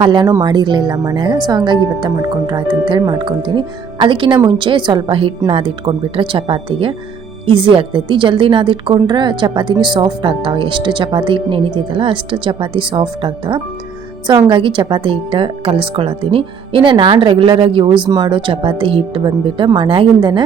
ಪಲ್ಯನೂ ಮಾಡಿರಲಿಲ್ಲ ಮನ್ಯಾಗ ಸೊ ಹಂಗಾಗಿ ಇವತ್ತ ಮಾಡ್ಕೊಂಡ್ರೆ ಆಯ್ತು ಅಂತೇಳಿ ಮಾಡ್ಕೊತೀನಿ. ಅದಕ್ಕಿಂತ ಮುಂಚೆ ಸ್ವಲ್ಪ ಹಿಟ್ಟು ನಾದಿಟ್ಕೊಂಡ್ಬಿಟ್ರೆ ಚಪಾತಿಗೆ ಈಸಿ ಆಗ್ತೈತಿ. ಜಲ್ದಿ ನಾದಿಟ್ಕೊಂಡ್ರೆ ಚಪಾತಿನೂ ಸಾಫ್ಟ್ ಆಗ್ತಾವೆ. ಎಷ್ಟು ಚಪಾತಿ ಹಿಟ್ಟು ನೆನಿತೈತಲ್ಲ ಅಷ್ಟು ಚಪಾತಿ ಸಾಫ್ಟ್ ಆಗ್ತಾವೆ. ಸೊ ಹಂಗಾಗಿ ಚಪಾತಿ ಹಿಟ್ಟು ಕಲಿಸ್ಕೊಳತ್ತೀನಿ. ಇನ್ನು ನಾನು ರೆಗ್ಯುಲರಾಗಿ ಯೂಸ್ ಮಾಡೋ ಚಪಾತಿ ಹಿಟ್ಟು ಬಂದುಬಿಟ್ಟು ಮನ್ಯಾಗಿಂದನೇ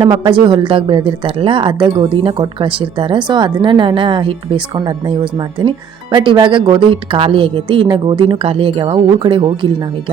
ನಮ್ಮ ಅಪ್ಪಾಜಿ ಹೊಲದಾಗ ಬೆಳೆದಿರ್ತಾರಲ್ಲ, ಅದ ಗೋಧಿನ ಕೊಟ್ಟು ಕಳಿಸಿರ್ತಾರೆ. ಸೊ ಅದನ್ನು ನಾನು ಹಿಟ್ಟು ಬೇಯಿಸ್ಕೊಂಡು ಅದನ್ನ ಯೂಸ್ ಮಾಡ್ತೀನಿ. ಬಟ್ ಇವಾಗ ಗೋಧಿ ಹಿಟ್ಟು ಖಾಲಿ ಆಗೈತಿ, ಇನ್ನು ಗೋಧಿನೂ ಖಾಲಿ ಆಗ್ಯಾವ, ಊರ ಕಡೆ ಹೋಗಿಲ್ಲ ನಾವೀಗ.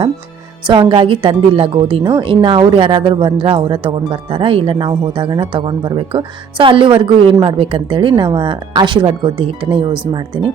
ಸೊ ಹಂಗಾಗಿ ತಂದಿಲ್ಲ ಗೋಧಿನೂ. ಇನ್ನು ಅವ್ರು ಯಾರಾದರೂ ಬಂದ್ರೆ ಅವರ ತೊಗೊಂಡು ಬರ್ತಾರೆ, ಇಲ್ಲ ನಾವು ಹೋದಾಗನ ತೊಗೊಂಡು ಬರಬೇಕು. ಸೊ ಅಲ್ಲಿವರೆಗೂ ಏನು ಮಾಡ್ಬೇಕಂತೇಳಿ ನಾವು ಆಶೀರ್ವಾದ ಗೋಧಿ ಹಿಟ್ಟನ್ನು ಯೂಸ್ ಮಾಡ್ತೀನಿ.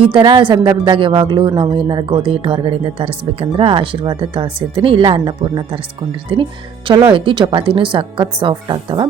ಈ ಥರ ಸಂದರ್ಭದಾಗ ಯಾವಾಗಲೂ ನಾವು ಏನಾರು ಗೋಧಿ ಹಿಟ್ಟು ಹೊರಗಡೆಯಿಂದ ತರಿಸ್ಬೇಕಂದ್ರೆ ಆಶೀರ್ವಾದ ತರಿಸಿರ್ತೀನಿ, ಇಲ್ಲ ಅನ್ನಪೂರ್ಣ ತರಿಸ್ಕೊಂಡಿರ್ತೀನಿ. ಚಲೋ ಐತಿ, ಚಪಾತಿನೂ ಸಖತ್ ಸಾಫ್ಟ್ ಆಗ್ತವೆ.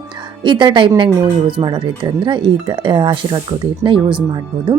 ಈ ಥರ ಟೈಮ್ನಾಗ ನೀವು ಯೂಸ್ ಮಾಡೋರು ಇದ್ರಂದ್ರೆ ಈ ತ ಆಶೀರ್ವಾದ ಗೋಧಿ ಹಿಟ್ಟನ್ನ ಯೂಸ್ ಮಾಡ್ಬೋದು.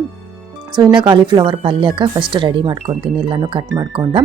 ಸೊ ಇನ್ನು ಕಾಲಿಫ್ಲವರ್ ಪಲ್ಯಕ್ಕೆ ಫಸ್ಟ್ ರೆಡಿ ಮಾಡ್ಕೊತೀನಿ, ಎಲ್ಲನೂ ಕಟ್ ಮಾಡ್ಕೊಂಡ.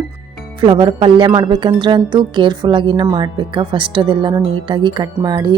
ಫ್ಲವರ್ ಪಲ್ಯ ಮಾಡ್ಬೇಕಂದ್ರೆ ಅಂತೂ ಕೇರ್ಫುಲ್ಲಾಗಿನ ಮಾಡ್ಬೇಕು. ಫಸ್ಟ್ ಅದೆಲ್ಲನೂ ನೀಟಾಗಿ ಕಟ್ ಮಾಡಿ,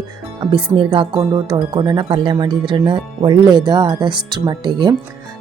ಬಿಸಿನೀರಿಗೆ ಹಾಕ್ಕೊಂಡು ತೊಳ್ಕೊಂಡನ ಪಲ್ಯ ಮಾಡಿದ್ರನ್ನ ಒಳ್ಳೆಯದು ಆದಷ್ಟು ಮಟ್ಟಿಗೆ.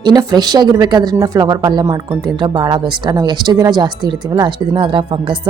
ಇನ್ನು ಫ್ರೆಶ್ ಆಗಿರ್ಬೇಕಾದ್ರನ್ನ ಫ್ಲವರ್ ಪಲ್ಯ ಮಾಡ್ಕೊಂಡು ತಿಂದ್ರೆ ಭಾಳ ಬೆಸ್ಟ್ ನಾವು ಎಷ್ಟು ದಿನ ಜಾಸ್ತಿ ಇಡ್ತೀವಲ್ಲ, ಅಷ್ಟು ದಿನ ಅದರ ಫಂಗಸ್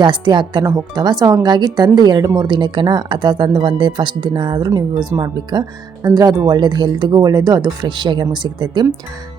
ಜಾಸ್ತಿ ಆಗ್ತಾನೆ ಹೋಗ್ತಾವೆ. ಸೊ ಹಂಗಾಗಿ ತಂದು ಎರಡು ಮೂರು ದಿನಕ್ಕನ ಅಥವಾ ತಂದು ಒಂದೇ ಫಸ್ಟ್ ದಿನ ಆದರೂ ನೀವು ಯೂಸ್ ಮಾಡ್ಬೇಕು. ಅಂದ್ರೆ ಅದು ಒಳ್ಳೇದು ಹೆಲ್ತ್ಗೂ ಒಳ್ಳೇದು, ಅದು ಫ್ರೆಶ್ ಆಗಿ ನಮಗೆ ಸಿಗ್ತೈತಿ.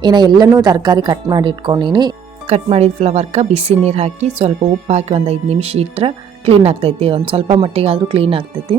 ಇನ್ನು ಎಲ್ಲನೂ ತರಕಾರಿ ಕಟ್ ಮಾಡಿ ಇಟ್ಕೊಂಡಿನಿ. ಕಟ್ ಮಾಡಿದ ಫ್ಲವರ್ಕ ಬಿಸಿ ನೀರು ಹಾಕಿ ಸ್ವಲ್ಪ ಉಪ್ಪು ಹಾಕಿ ಒಂದು ಐದು ನಿಮಿಷ ಇಟ್ಟರೆ ಕ್ಲೀನ್ ಆಗ್ತೈತಿ. ಒಂದು ಸ್ವಲ್ಪ ಮಟ್ಟಿಗೆ ಆದರೂ ಕ್ಲೀನ್ ಆಗ್ತೈತಿ.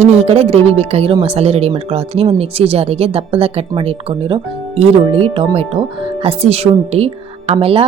ಇನ್ನು ಈ ಕಡೆ ಗ್ರೇವಿಗೆ ಬೇಕಾಗಿರೋ ಮಸಾಲೆ ರೆಡಿ ಮಾಡ್ಕೊಳತ್ತೀನಿ ಒಂದು ಮಿಕ್ಸಿ ಜಾರಿಗೆ ದಪ್ಪದಾಗ ಕಟ್ ಮಾಡಿ ಇಟ್ಕೊಂಡಿರೋ ಈರುಳ್ಳಿ, ಟೊಮೆಟೊ, ಹಸಿ ಶುಂಠಿ, ಆಮೇಲೆ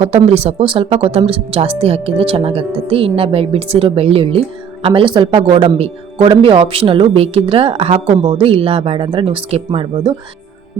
ಕೊತ್ತಂಬರಿ ಸೊಪ್ಪು. ಸ್ವಲ್ಪ ಕೊತ್ತಂಬರಿ ಸೊಪ್ಪು ಜಾಸ್ತಿ ಹಾಕಿದರೆ ಚೆನ್ನಾಗಾಗ್ತೈತಿ. ಇನ್ನು ಬೆಳ್ ಬಿಡಿಸಿರೋ ಬೆಳ್ಳುಳ್ಳಿ, ಆಮೇಲೆ ಸ್ವಲ್ಪ ಗೋಡಂಬಿ. ಗೋಡಂಬಿ ಆಪ್ಷನಲ್ಲು ಬೇಕಿದ್ರೆ ಹಾಕ್ಕೊಬೋದು, ಇಲ್ಲ ಬೇಡ ಅಂದ್ರೆ ನೀವು ಸ್ಕಿಪ್ ಮಾಡ್ಬೋದು.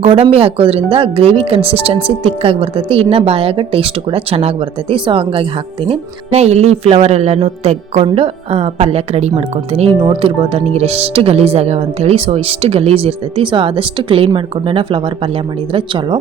ಗೋಡಂಬಿ ಹಾಕೋದ್ರಿಂದ ಗ್ರೇವಿ ಕನ್ಸಿಸ್ಟೆನ್ಸಿ ತಿಕ್ಕಾಗಿ ಬರ್ತೈತಿ, ಇನ್ನು ಬಾಯಾಗ ಟೇಸ್ಟ್ ಕೂಡ ಚೆನ್ನಾಗಿ ಬರ್ತೈತಿ. ಸೊ ಹಂಗಾಗಿ ಹಾಕ್ತೀನಿ. ನಾ ಇಲ್ಲಿ ಫ್ಲವರ್ ಎಲ್ಲನೂ ತೆಗ್ಕೊಂಡು ಪಲ್ಯಕ್ಕೆ ರೆಡಿ ಮಾಡ್ಕೊತೀನಿ. ನೀವು ನೋಡ್ತಿರ್ಬೋದು, ನೀರು ಎಷ್ಟು ಗಲೀಜಾಗ್ಯಾವ ಅಂತೇಳಿ. ಸೊ ಇಷ್ಟು ಗಲೀಜ್ ಇರ್ತೈತಿ. ಸೊ ಆದಷ್ಟು ಕ್ಲೀನ್ ಮಾಡ್ಕೊಂಡೇ ಫ್ಲವರ್ ಪಲ್ಯ ಮಾಡಿದ್ರೆ ಚಲೋ.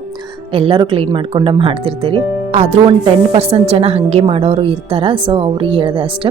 ಎಲ್ಲರೂ ಕ್ಲೀನ್ ಮಾಡ್ಕೊಂಡು ಮಾಡ್ತಿರ್ತೀರಿ. ಆದರೂ ಒಂದು ಟೆನ್ ಪರ್ಸೆಂಟ್ ಜನ ಹಾಗೆ ಮಾಡೋರು ಇರ್ತಾರೆ. ಸೊ ಅವ್ರಿಗೆ ಹೇಳಿದೆ ಅಷ್ಟೇ.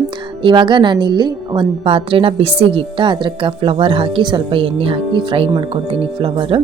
ಇವಾಗ ನಾನಿಲ್ಲಿ ಒಂದು ಪಾತ್ರೆನ ಬಿಸಿಗಿಟ್ಟು ಅದಕ್ಕೆ ಫ್ಲವರ್ ಹಾಕಿ ಸ್ವಲ್ಪ ಎಣ್ಣೆ ಹಾಕಿ ಫ್ರೈ ಮಾಡ್ಕೊತೀನಿ ಫ್ಲವರ್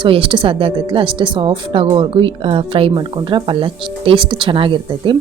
ಸೊ ಎಷ್ಟು ಸಾಧ್ಯ ಆಗ್ತೈತಿಲ್ಲ, ಅಷ್ಟೇ ಸಾಫ್ಟ್ ಆಗೋವರೆಗೂ ಫ್ರೈ ಮಾಡ್ಕೊಂಡ್ರೆ ಪಲ್ಲ ಟೇಸ್ಟ್ ಚೆನ್ನಾಗಿರ್ತೈತಿ.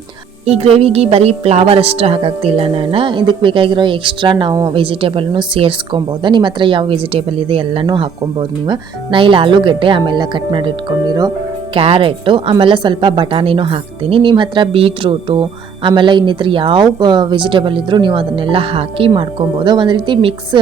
ಈ ಗ್ರೇವಿಗೆ ಬರೀ ಫ್ಲವರ್ ಅಷ್ಟೇ ಹಾಕಾಗ್ತಿಲ್ಲ ನಾನು. ಇದಕ್ಕೆ ಬೇಕಾಗಿರೋ ಎಕ್ಸ್ಟ್ರಾ ನಾವು ವೆಜಿಟೇಬಲ್ನು ಸೇರಿಸ್ಕೊಬೋದು. ನಿಮ್ಮ ಹತ್ರ ಯಾವ ವೆಜಿಟೇಬಲ್ ಇದೆ ಎಲ್ಲನೂ ಹಾಕ್ಕೊಬೋದು ನೀವು. ನಾ ಇಲ್ಲಿ ಆಲೂಗಡ್ಡೆ, ಆಮೇಲೆ ಕಟ್ ಮಾಡಿ ಇಟ್ಕೊಂಡಿರೋ ಕ್ಯಾರೆಟು, ಆಮೇಲೆ ಸ್ವಲ್ಪ ಬಟಾಣಿನೂ ಹಾಕ್ತೀನಿ. ನಿಮ್ಮ ಹತ್ರ ಬೀಟ್ರೂಟು ಆಮೇಲೆ ಇನ್ನಿತರ ಯಾವ ವೆಜಿಟೇಬಲ್ ಇದ್ದರೂ ನೀವು ಅದನ್ನೆಲ್ಲ ಹಾಕಿ ಮಾಡ್ಕೊಬೋದು. ಒಂದು ರೀತಿ ಮಿಕ್ಸ್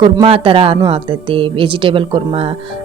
ಕುರ್ಮಾ ಥರನೂ ಆಗ್ತೈತಿ ವೆಜಿಟೇಬಲ್ ಕುರ್ಮಾ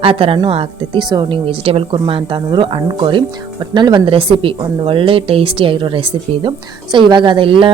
ಆ ಥರನೂ ಆಗ್ತೈತಿ. ಸೊ ನೀವು ವೆಜಿಟೇಬಲ್ ಕುರ್ಮಾ ಅಂತ ಅನ್ನೋದ್ರು ಅಂದ್ಕೋರಿ ಒಟ್ಟಿನಲ್ಲಿ ಒಂದು ರೆಸಿಪಿ ಒಂದು ಒಳ್ಳೆ ಟೇಸ್ಟಿ ಆಗಿರೋ ರೆಸಿಪಿ ಇದು. ಸೊ ಇವಾಗ ಅದೆಲ್ಲ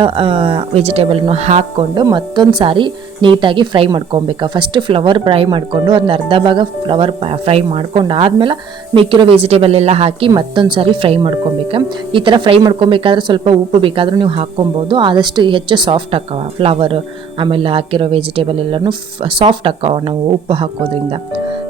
ವೆಜಿಟೇಬಲ್ನು ಹಾಕ್ಕೊಂಡು ಮತ್ತೊಂದು ಸಾರಿ ನೀಟಾಗಿ ಫ್ರೈ ಮಾಡ್ಕೊಬೇಕು. ಫಸ್ಟ್ ಫ್ಲವರ್ ಫ್ರೈ ಮಾಡಿಕೊಂಡು, ಒಂದು ಅರ್ಧ ಭಾಗ ಫ್ಲವರ್ ಫ್ರೈ ಮಾಡ್ಕೊಂಡು ಆದಮೇಲೆ ಮಿಕ್ಕಿರೋ ವೆಜಿಟೇಬಲ್ ಎಲ್ಲ ಹಾಕಿ ಮತ್ತೊಂದು ಸಾರಿ ಫ್ರೈ ಮಾಡ್ಕೊಬೇಕು. ಈ ಥರ ಫ್ರೈ ಮಾಡ್ಕೊಬೇಕಾದ್ರೆ ಸ್ವಲ್ಪ ಉಪ್ಪು ಬೇಕಾದರೂ ನೀವು ಹಾಕ್ಕೊಬೋದು. ಆದಷ್ಟು ಹೆಚ್ಚು ಸಾಫ್ಟ್ ಹಾಕವ ಫ್ಲವರ್ ಆಮೇಲೆ ಹಾಕಿರೋ ವೆಜಿಟೇಬಲ್ ಎಲ್ಲನೂ ಸಾಫ್ಟ್ ಹಾಕೋ, ನಾವು ಉಪ್ಪು ಹಾಕೋದ್ರಿಂದ.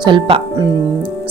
ಸ್ವಲ್ಪ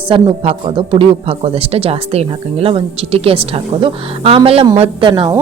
ಸಣ್ಣ ಉಪ್ಪು ಹಾಕೋದು, ಪುಡಿ ಉಪ್ಪು ಹಾಕೋದಷ್ಟೇ ಜಾಸ್ತಿ ಏನು ಹಾಕಂಗಿಲ್ಲ. ಒಂದು ಚಿಟಿಕೆ ಅಷ್ಟು ಹಾಕೋದು. ಆಮೇಲೆ ಮತ್ತೆ ನಾವು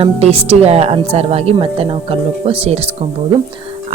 ನಮ್ಮ ಟೇಸ್ಟಿಗೆ ಅನುಸಾರವಾಗಿ ಮತ್ತೆ ನಾವು ಕಲ್ಲುಪ್ಪು ಸೇರಿಸ್ಕೊಬೋದು.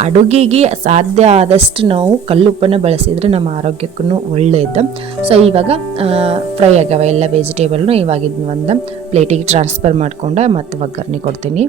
ಅಡುಗೆಗೆ ಸಾಧ್ಯ ಆದಷ್ಟು ನಾವು ಕಲ್ಲುಪ್ಪನ್ನು ಬಳಸಿದರೆ ನಮ್ಮ ಆರೋಗ್ಯಕ್ಕೂ ಒಳ್ಳೆಯದು ಸೊ ಇವಾಗ ಫ್ರೈ ಆಗ್ಯಾವ ಎಲ್ಲ ವೆಜಿಟೇಬಲ್ನು ಇವಾಗ ಇದನ್ನ ಒಂದು ಪ್ಲೇಟಿಗೆ ಟ್ರಾನ್ಸ್ಫರ್ ಮಾಡ್ಕೊಂಡು ಮತ್ತೆ ಒಗ್ಗರಣೆ ಕೊಡ್ತೀನಿ.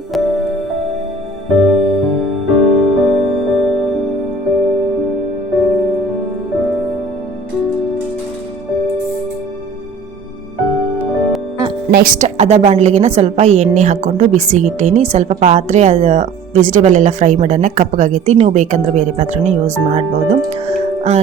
ನೆಕ್ಸ್ಟ್ ಅದ ಬಾಣಲಿಗೆನ ಸ್ವಲ್ಪ ಎಣ್ಣೆ ಹಾಕ್ಕೊಂಡು ಬಿಸಿಗಿಟ್ಟೇನಿ. ಸ್ವಲ್ಪ ಪಾತ್ರೆ, ಅದು ವೆಜಿಟೇಬಲ್ ಎಲ್ಲ ಫ್ರೈ ಮಾಡೋಣ. ಕಪ್ಪಗಾಗೈತಿ ನೀವು ಬೇಕಂದ್ರೆ ಬೇರೆ ಪಾತ್ರೆನೇ ಯೂಸ್ ಮಾಡ್ಬೋದು.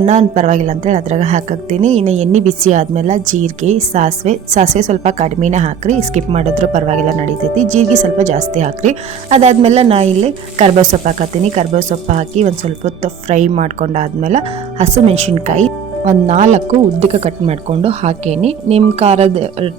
ನಾನು ಪರವಾಗಿಲ್ಲ ಅಂತೇಳಿ ಅದ್ರಾಗ ಹಾಕಾಕ್ತೀನಿ. ಇನ್ನು ಎಣ್ಣೆ ಬಿಸಿ ಆದಮೇಲೆ ಜೀರಿಗೆ, ಸಾಸಿವೆ. ಸಾಸಿವೆ ಸ್ವಲ್ಪ ಕಡಿಮೆನೇ ಹಾಕ್ರಿ. ಸ್ಕಿಪ್ ಮಾಡಿದ್ರು ಪರವಾಗಿಲ್ಲ, ನಡೀತೈತಿ. ಜೀರಿಗೆ ಸ್ವಲ್ಪ ಜಾಸ್ತಿ ಹಾಕ್ರಿ. ಅದಾದಮೇಲೆ ನಾ ಇಲ್ಲಿ ಕರ್ಬೇವು ಸೊಪ್ಪು ಹಾಕತ್ತೀನಿ. ಕರ್ಬೇವು ಸೊಪ್ಪು ಹಾಕಿ ಒಂದು ಸ್ವಲ್ಪ ಹೊತ್ತು ಫ್ರೈ ಮಾಡ್ಕೊಂಡಾದ್ಮೇಲೆ ಹಸು ಮೆಣಸಿನ್ಕಾಯಿ. ಒಂದು ನಾಲ್ಕು ಉದ್ದಕ್ಕೆ ಕಟ್ ಮಾಡಿಕೊಂಡು ಹಾಕೇನಿ. ನಿಮ್ಮ ಖಾರದ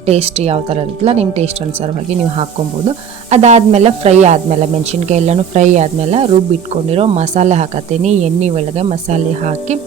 ಟೇಸ್ಟ್ ಯಾವ ಥರ ಇರುತ್ತಲ್ಲ ನಿಮ್ಮ ಟೇಸ್ಟ್ ಅನುಸಾರವಾಗಿ ನೀವು ಹಾಕ್ಕೊಬೋದು. ಅದಾದಮೇಲೆ ಫ್ರೈ ಆದಮೇಲೆ, ಮೆಣಸಿನ್ಕಾಯಿ ಎಲ್ಲನೂ ಫ್ರೈ ಆದಮೇಲೆ ರುಬ್ಬಿಟ್ಕೊಂಡಿರೋ ಮಸಾಲೆ ಹಾಕತ್ತೀನಿ. ಎಣ್ಣೆ, ಒಳಗೆ ಮಸಾಲೆ ಹಾಕಿ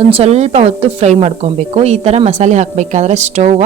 ಒಂದು ಸ್ವಲ್ಪ ಹೊತ್ತು ಫ್ರೈ ಮಾಡ್ಕೊಬೇಕು. ಈ ಥರ ಮಸಾಲೆ ಹಾಕಬೇಕಾದ್ರೆ ಸ್ಟೌವ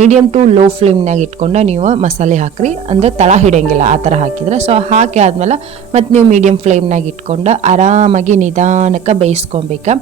ಮೀಡಿಯಮ್ ಟು ಲೋ ಫ್ಲೇಮ್ನಾಗ ಇಟ್ಕೊಂಡು ನೀವು ಮಸಾಲೆ ಹಾಕ್ರಿ. ಅಂದರೆ ತಳ ಹಿಡಿಯಂಗಿಲ್ಲ ಆ ಥರ ಹಾಕಿದ್ರೆ. ಸೊ ಹಾಕಿ ಆದಮೇಲೆ ಮತ್ತು ನೀವು ಮೀಡಿಯಮ್ ಫ್ಲೇಮ್ನಾಗ ಇಟ್ಕೊಂಡು ಆರಾಮಾಗಿ ನಿಧಾನಕ್ಕೆ ಬೇಯಿಸ್ಕೊಬೇಕು.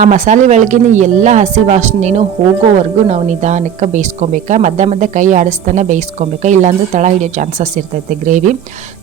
ಆ ಮಸಾಲೆ ಒಳಗಿನ ಎಲ್ಲ ಹಸಿ ವಾಸನೆನೂ ಹೋಗೋವರೆಗೂ ನಾವು ನಿಧಾನಕ್ಕೆ ಬೇಯಿಸ್ಕೊಬೇಕಾ. ಮಧ್ಯ ಮಧ್ಯ ಕೈ ಆಡಿಸ್ತಾನೆ ಬೇಯಿಸ್ಕೊಬೇಕಾ. ಇಲ್ಲಾಂದ್ರೆ ತಳ ಹಿಡಿಯೋ ಚಾನ್ಸಸ್ ಇರ್ತೈತೆ ಗ್ರೇವಿ.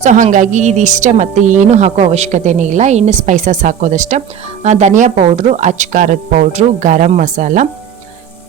ಸೊ ಹಾಗಾಗಿ ಇದಿಷ್ಟ ಮತ್ತು ಏನು ಹಾಕೋ ಅವಶ್ಯಕತೆನೇ ಇಲ್ಲ. ಇನ್ನು ಸ್ಪೈಸಸ್ ಹಾಕೋದಷ್ಟೇ. ಧನಿಯಾ ಪೌಡ್ರು ಅಚ್ ಖಾರದ powder, garam masala,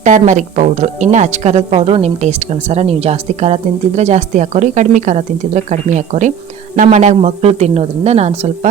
turmeric powder. ಇನ್ನು ಅಚ್ ಖಾರದ ಪೌಡ್ರು ನಿಮ್ಮ ಟೇಸ್ಟ್ಗೆ ಅನುಸಾರ ನೀವು ಜಾಸ್ತಿ ಖಾರ ತಿಂತಿದ್ರೆ ಜಾಸ್ತಿ ಹಾಕೋರಿ, ಕಡಿಮೆ ಖಾರ ತಿಂತಿದ್ರೆ ಕಡಿಮೆ ಹಾಕೋರಿ. ನಮ್ಮ ಮನೆಯಾಗ ಮಕ್ಕಳು ತಿನ್ನೋದ್ರಿಂದ ನಾನು ಸ್ವಲ್ಪ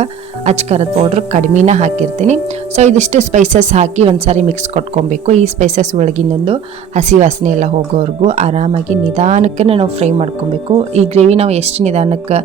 ಅಚ್ ಖಾರದ ಪೌಡ್ರ್ ಕಡಿಮೆನ ಹಾಕಿರ್ತೀನಿ. ಸೊ ಇದಿಷ್ಟು ಸ್ಪೈಸಸ್ ಹಾಕಿ ಒಂದು ಸಾರಿ ಮಿಕ್ಸ್ ಕೊಟ್ಕೊಬೇಕು. ಈ ಸ್ಪೈಸಸ್ ಒಳಗಿನೊಂದು ಹಸಿ ವಾಸನೆ ಎಲ್ಲ ಹೋಗೋವರೆಗೂ ಆರಾಮಾಗಿ ನಿಧಾನಕ್ಕೆ ನಾವು ಫ್ರೈ ಮಾಡ್ಕೊಬೇಕು. ಈ ಗ್ರೇವಿ ನಾವು ಎಷ್ಟು ನಿಧಾನಕ್ಕೆ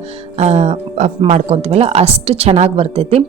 ಮಾಡ್ಕೊತೀವಲ್ಲ ಅಷ್ಟು ಚೆನ್ನಾಗಿ ಬರ್ತೈತಿ.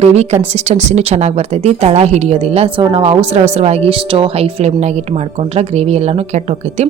ಗ್ರೇವಿ ಕನ್ಸಿಸ್ಟೆನ್ಸಿನೂ ಚೆನ್ನಾಗಿ ಬರ್ತೈತಿ. ತಳ ಹಿಡಿಯೋದಿಲ್ಲ. ಸೊ ನಾವು ಅವಸರ ಅವಸರವಾಗಿ ಸ್ಟೋವ್ ಹೈ ಫ್ಲೇಮ್ನಾಗ ಇಟ್ಟು ಮಾಡ್ಕೊಂಡ್ರೆ ಗ್ರೇವಿ ಎಲ್ಲನೂ ಕೆಟ್ಟ ಹೋಗೈತಿ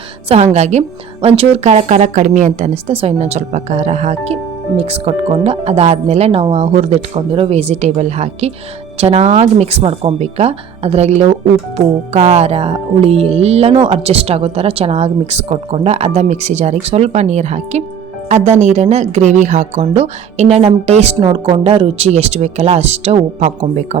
ಸೊ ಹಾಗಾಗಿ ಒಂಚೂರು ಖಾರ ಖಾರ ಕಡಿಮೆ ಅಂತ ಅನ್ನಿಸ್ತೆ ಸೊ ಇನ್ನೊಂದು ಸ್ವಲ್ಪ ಖಾರ ಹಾಕಿ ಮಿಕ್ಸ್ ಕೊಟ್ಕೊಂಡು ಅದಾದಮೇಲೆ ನಾವು ಹುರಿದಿಟ್ಕೊಂಡಿರೋ ವೆಜಿಟೇಬಲ್ ಹಾಕಿ ಚೆನ್ನಾಗಿ ಮಿಕ್ಸ್ ಮಾಡ್ಕೊಬೇಕಾ ಅದರಲ್ಲಿ ಉಪ್ಪು, ಖಾರ, ಹುಳಿ ಎಲ್ಲನೂ ಅಡ್ಜಸ್ಟ್ ಆಗೋ ಥರ ಚೆನ್ನಾಗಿ ಮಿಕ್ಸ್ ಕೊಟ್ಕೊಂಡು ಅದ ಮಿಕ್ಸಿ ಜಾರಿಗೆ ಸ್ವಲ್ಪ ನೀರು ಹಾಕಿ ಅದ ನೀರನ್ನು ಗ್ರೇವಿ ಹಾಕ್ಕೊಂಡು ಇನ್ನು ನಮ್ಮ ಟೇಸ್ಟ್ ನೋಡ್ಕೊಂಡು ರುಚಿಗೆ ಎಷ್ಟು ಬೇಕಲ್ಲ ಅಷ್ಟು ಉಪ್ಪು ಹಾಕ್ಕೊಬೇಕು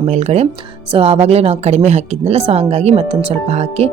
ಮೇಲ್ಗಡೆ. ಸೊ ಆವಾಗಲೇ ನಾವು ಕಡಿಮೆ ಹಾಕಿದ್ನಲ್ಲ ಸೊ ಹಂಗಾಗಿ ಮತ್ತೊಂದು ಸ್ವಲ್ಪ ಹಾಕಿ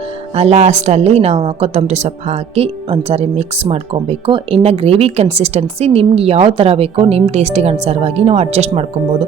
ಲಾಸ್ಟಲ್ಲಿ ನಾವು ಕೊತ್ತಂಬರಿ ಸೊಪ್ಪು ಹಾಕಿ ಒಂದ್ಸಾರಿ ಮಿಕ್ಸ್ ಮಾಡ್ಕೊಬೇಕು. ಇನ್ನು ಗ್ರೇವಿ ಕನ್ಸಿಸ್ಟೆನ್ಸಿ ನಿಮ್ಗೆ ಯಾವ ಥರ ಬೇಕೋ ನಿಮ್ಮ ಟೇಸ್ಟಿಗೆ ಅನುಸಾರವಾಗಿ ನಾವು ಅಡ್ಜಸ್ಟ್ ಮಾಡ್ಕೊಬೋದು.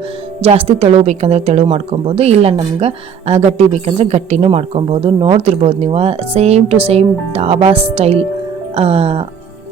ಜಾಸ್ತಿ ತೆಳು ಬೇಕಂದ್ರೆ ತೆಳು ಮಾಡ್ಕೊಬೋದು, ಇಲ್ಲ ನಮ್ಗೆ ಗಟ್ಟಿ ಬೇಕಂದ್ರೆ ಗಟ್ಟಿನೂ ಮಾಡ್ಕೊಬೋದು. ನೋಡ್ತಿರ್ಬೋದು ನೀವು same to same dhaba style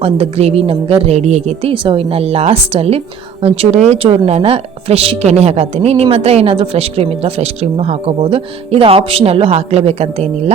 ಒಂದು ಗ್ರೇವಿ ನಮ್ಗೆ ರೆಡಿ ಆಗೈತಿ. ಸೊ ಇನ್ನು ಲಾಸ್ಟಲ್ಲಿ ಒಂಚೂರೇ ಚೂರೇ ಚೂರ್ನ ಫ್ರೆಶ್ ಕೆನೆ ಹಾಕತ್ತೀನಿ. ನಿಮ್ಮ ಹತ್ರ ಏನಾದರೂ ಫ್ರೆಶ್ ಕ್ರೀಮ್ ಇದ್ದರೆ ಫ್ರೆಶ್ ಕ್ರೀಮ್ನು ಹಾಕೋಬೋದು. ಇದು ಆಪ್ಷನಲ್ಲು ಹಾಕ್ಲೇಬೇಕಂತೇನಿಲ್ಲ.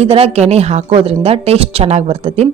ಈ ಥರ ಕೆನೆ ಹಾಕೋದ್ರಿಂದ ಟೇಸ್ಟ್ ಚೆನ್ನಾಗಿ ಬರ್ತೈತಿ.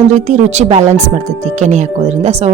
ಒಂದು ರೀತಿ ರುಚಿ ಬ್ಯಾಲೆನ್ಸ್ ಮಾಡ್ತೈತಿ ಕೆನೆ ಹಾಕೋದ್ರಿಂದ. ಸೊ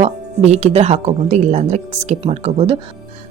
ಬೇಕಿದ್ರೆ ಹಾಕೋಬೋದು, ಇಲ್ಲಾಂದರೆ ಸ್ಕಿಪ್ ಮಾಡ್ಕೋಬೋದು.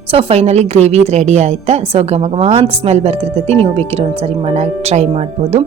ಸೊ ಫೈನಲಿ ಗ್ರೇವಿ ರೆಡಿ ಆಯ್ತಾ? ಸೊ ಘಮ ಅಂತ ಸ್ಮೆಲ್ ಬರ್ತಿರ್ತೈತಿ. ನೀವು ಬೇಕಿರೋ ಒಂದ್ಸರಿ ಮನೆಯಾಗ ಟ್ರೈ ಮಾಡ್ಬೋದು.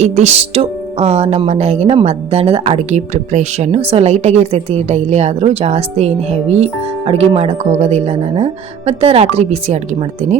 ಇದಿಷ್ಟು ನಮ್ಮ ಮನೆಯಾಗಿನ ಮಧ್ಯಾಹ್ನದ ಅಡುಗೆ ಪ್ರಿಪ್ರೇಷನ್ನು ಸೊ ಲೈಟಾಗಿ ಇರ್ತೈತಿ ಡೈಲಿ ಆದರೂ ಜಾಸ್ತಿ ಏನು ಹೆವಿ ಅಡುಗೆ ಮಾಡೋಕ್ಕೆ ಹೋಗೋದಿಲ್ಲ ನಾನು. ಮತ್ತು ರಾತ್ರಿ ಬಿಸಿ ಅಡುಗೆ ಮಾಡ್ತೀನಿ.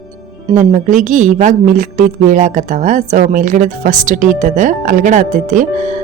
ನನ್ನ ಮಗಳಿಗೆ ಇವಾಗ ಮಿಲ್ಕ್ ಟೀತ್ ಬೀಳಾಕತ್ತಾವ. ಸೊ ಮೇಲ್ಗಡೆ ಫಸ್ಟ್ ಟೀತ್ ಅದ, ಅಲ್ಗಡೆ ಆತೈತಿ.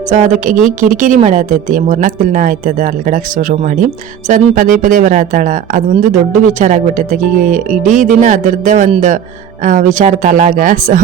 ಸೊ ಅದಕ್ಕೆ ಕಿರಿಕಿರಿ ಮಾಡತ್ತೈತಿ ಮೂರ್ನಾಲ್ಕು ದಿನ ಆಯ್ತದ ಅಲ್ಗಡಕ್ಕೆ ಶುರು ಮಾಡಿ. ಸೊ ಅದನ್ನ ಪದೇ ಪದೇ ಬರತ್ತಾಳ ಅದೊಂದು ದೊಡ್ಡ ವಿಚಾರ ಆಗ್ಬಿಟ್ಟೈತೆ. ಈಗ ಇಡೀ ದಿನ ಅದರದ್ದೇ ಒಂದು ವಿಚಾರ ತಲಾಗ. ಸೊ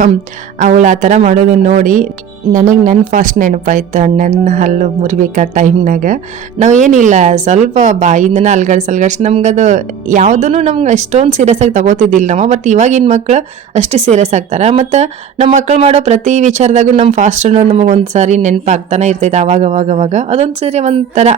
ಅವಳು ಆ ಥರ ಮಾಡೋದನ್ನ ನೋಡಿ ನನಗೆ ನನ್ನ ಫಸ್ಟ್ ನೆನಪಾಯ್ತು. ನನ್ನ ಹಲ್ಲು ಮುರಿಬೇಕಾ ಟೈಮ್ನಾಗ ನಾವು ಏನಿಲ್ಲ, ಸ್ವಲ್ಪ ಬಾಯಿಂದನ ಅಲ್ಗಡ್ಸ್ ಅಲ್ಗಡ್ಸ್ ಅದು ಯಾವುದೂ ನಮ್ಗೆ ಅಷ್ಟೊಂದು ಸೀರಿಯಸ್ ಆಗಿ ತಗೋತಿದ್ದಿಲ್ಲ ನಮ್ಮ ಬಟ್ ಇವಾಗಿನ ಮಕ್ಳು ಅಷ್ಟು ಸೀರಿಯಸ್ ಆಗ್ತಾರೆ. ಮತ್ತು ನಮ್ಮ ಮಕ್ಕಳು ಮಾಡೋ ಪ್ರತಿ ವಿಚಾರದಾಗೂ ನಮ್ಮ ಫಾಸ್ಟ್ ಅನ್ನೋದು ನಮಗೆ ಒಂದು ಸಾರಿ ನೆನಪಾಗ್ತಾನೆ ಇರ್ತೈತೆ ಅವಾಗ ಅವಾಗ ಅವಾಗ. ಅದೊಂದು ಸರಿ ಒಂಥರ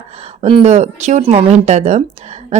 ಒಂದು ಕ್ಯೂಟ್ ಮೊಮೆಂಟ್ ಅದು.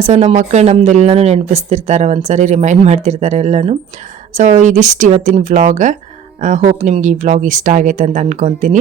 ಸೊ ನಮ್ಮ ಮಕ್ಕಳು ನಮ್ದೆಲ್ಲನೂ ನೆನಪಿಸ್ತಿರ್ತಾರೆ ಒಂದು ಸಾರಿ ರಿಮೈಂಡ್ ಮಾಡ್ತಿರ್ತಾರೆ ಎಲ್ಲನೂ. ಸೊ ಇದಿಷ್ಟು ಇವತ್ತಿನ ವ್ಲಾಗ್ ಹೋಪ್ ನಿಮ್ಗೆ ಈ ವ್ಲಾಗ್ ಇಷ್ಟ ಆಗೈತೆ ಅಂತ ಅನ್ಕೊತೀನಿ.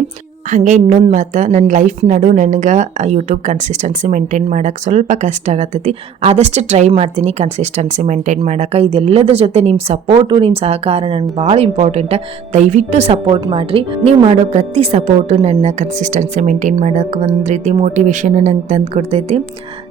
ಹಾಗೆ ಇನ್ನೊಂದು ಮಾತು ನನ್ನ ಲೈಫ್ ನಡು ನನಗೆ ಯೂಟ್ಯೂಬ್ ಕನ್ಸಿಸ್ಟೆನ್ಸಿ ಮೇಂಟೈನ್ ಮಾಡೋಕ್ಕೆ ಸ್ವಲ್ಪ ಕಷ್ಟ ಆಗತ್ತೈತಿ. ಆದಷ್ಟು ಟ್ರೈ ಮಾಡ್ತೀನಿ ಕನ್ಸಿಸ್ಟೆನ್ಸಿ ಮೇಂಟೈನ್ ಮಾಡೋಕೆ. ಇದೆಲ್ಲದ್ರ ಜೊತೆ ನಿಮ್ಮ ಸಪೋರ್ಟು ನಿಮ್ಮ ಸಹಕಾರ ನನಗೆ ಭಾಳ ಇಂಪಾರ್ಟೆಂಟ್ ದಯವಿಟ್ಟು ಸಪೋರ್ಟ್ ಮಾಡಿರಿ. ನೀವು ಮಾಡೋ ಪ್ರತಿ ಸಪೋರ್ಟು ನನ್ನ ಕನ್ಸಿಸ್ಟೆನ್ಸಿ ಮೇಂಟೈನ್ ಮಾಡೋಕೆ ಒಂದು ರೀತಿ ಮೋಟಿವೇಶನ್ ನಂಗೆ ತಂದು ಕೊಡ್ತೈತಿ.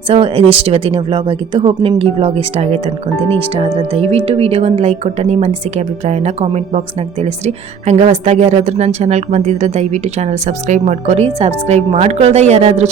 ಸೊ ಇದಿಷ್ಟು ಇವತ್ತಿನ ವ್ಲಾಗ್ ಆಗಿತ್ತು. ಹೋಪ್ ನಿಮ್ಗೆ ಈ ವ್ಲಾಗ್ ಇಷ್ಟ ಆಗೈತೆ ಅನ್ಕೊತೀನಿ. ಇಷ್ಟ ಆದರೆ ದಯವಿಟ್ಟು ವಿಡಿಯೋಗೆ ಒಂದು ಲೈಕ್ ಕೊಟ್ಟ ನಿಮ್ಮ ಅನಿಸಿಕೆ, ಅಭಿಪ್ರಾಯನ ಕಾಮೆಂಟ್ ಬಾಕ್ಸ್ನಾಗ ತಿಳಿಸ್ರಿ. ಹಂಗೆ ಹೊಸ್ದಾಗಿ ಯಾರಾದರೂ ನನ್ನ ಚಾನಲ್ಗೆ ಬಂದಿದ್ರೆ ದಯವಿಟ್ಟು ಚಾನಲ್ ಸಬ್ಸ್ಕ್ರೈಬ್ ಮಾಡ್ಕೊರಿ. ಸಬ್ಸ್ಕ್ರೈಬ್ ಮಾಡ್ಕೊಳ್ದೆ ಯಾರಾದರೂ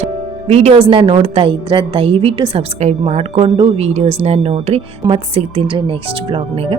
ವೀಡಿಯೋಸ್ನ ನೋಡ್ತಾ ಇದ್ರೆ ದಯವಿಟ್ಟು ಸಬ್ಸ್ಕ್ರೈಬ್ ಮಾಡಿಕೊಂಡು ವೀಡಿಯೋಸ್ನ ನೋಡ್ರಿ. ಮತ್ತೆ ಸಿಗ್ತೀನಿ ರೀ ನೆಕ್ಸ್ಟ್ ಬ್ಲಾಗ್ನಾಗ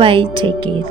ಬಾಯ್ ಟೇಕ್ ಕೇರ್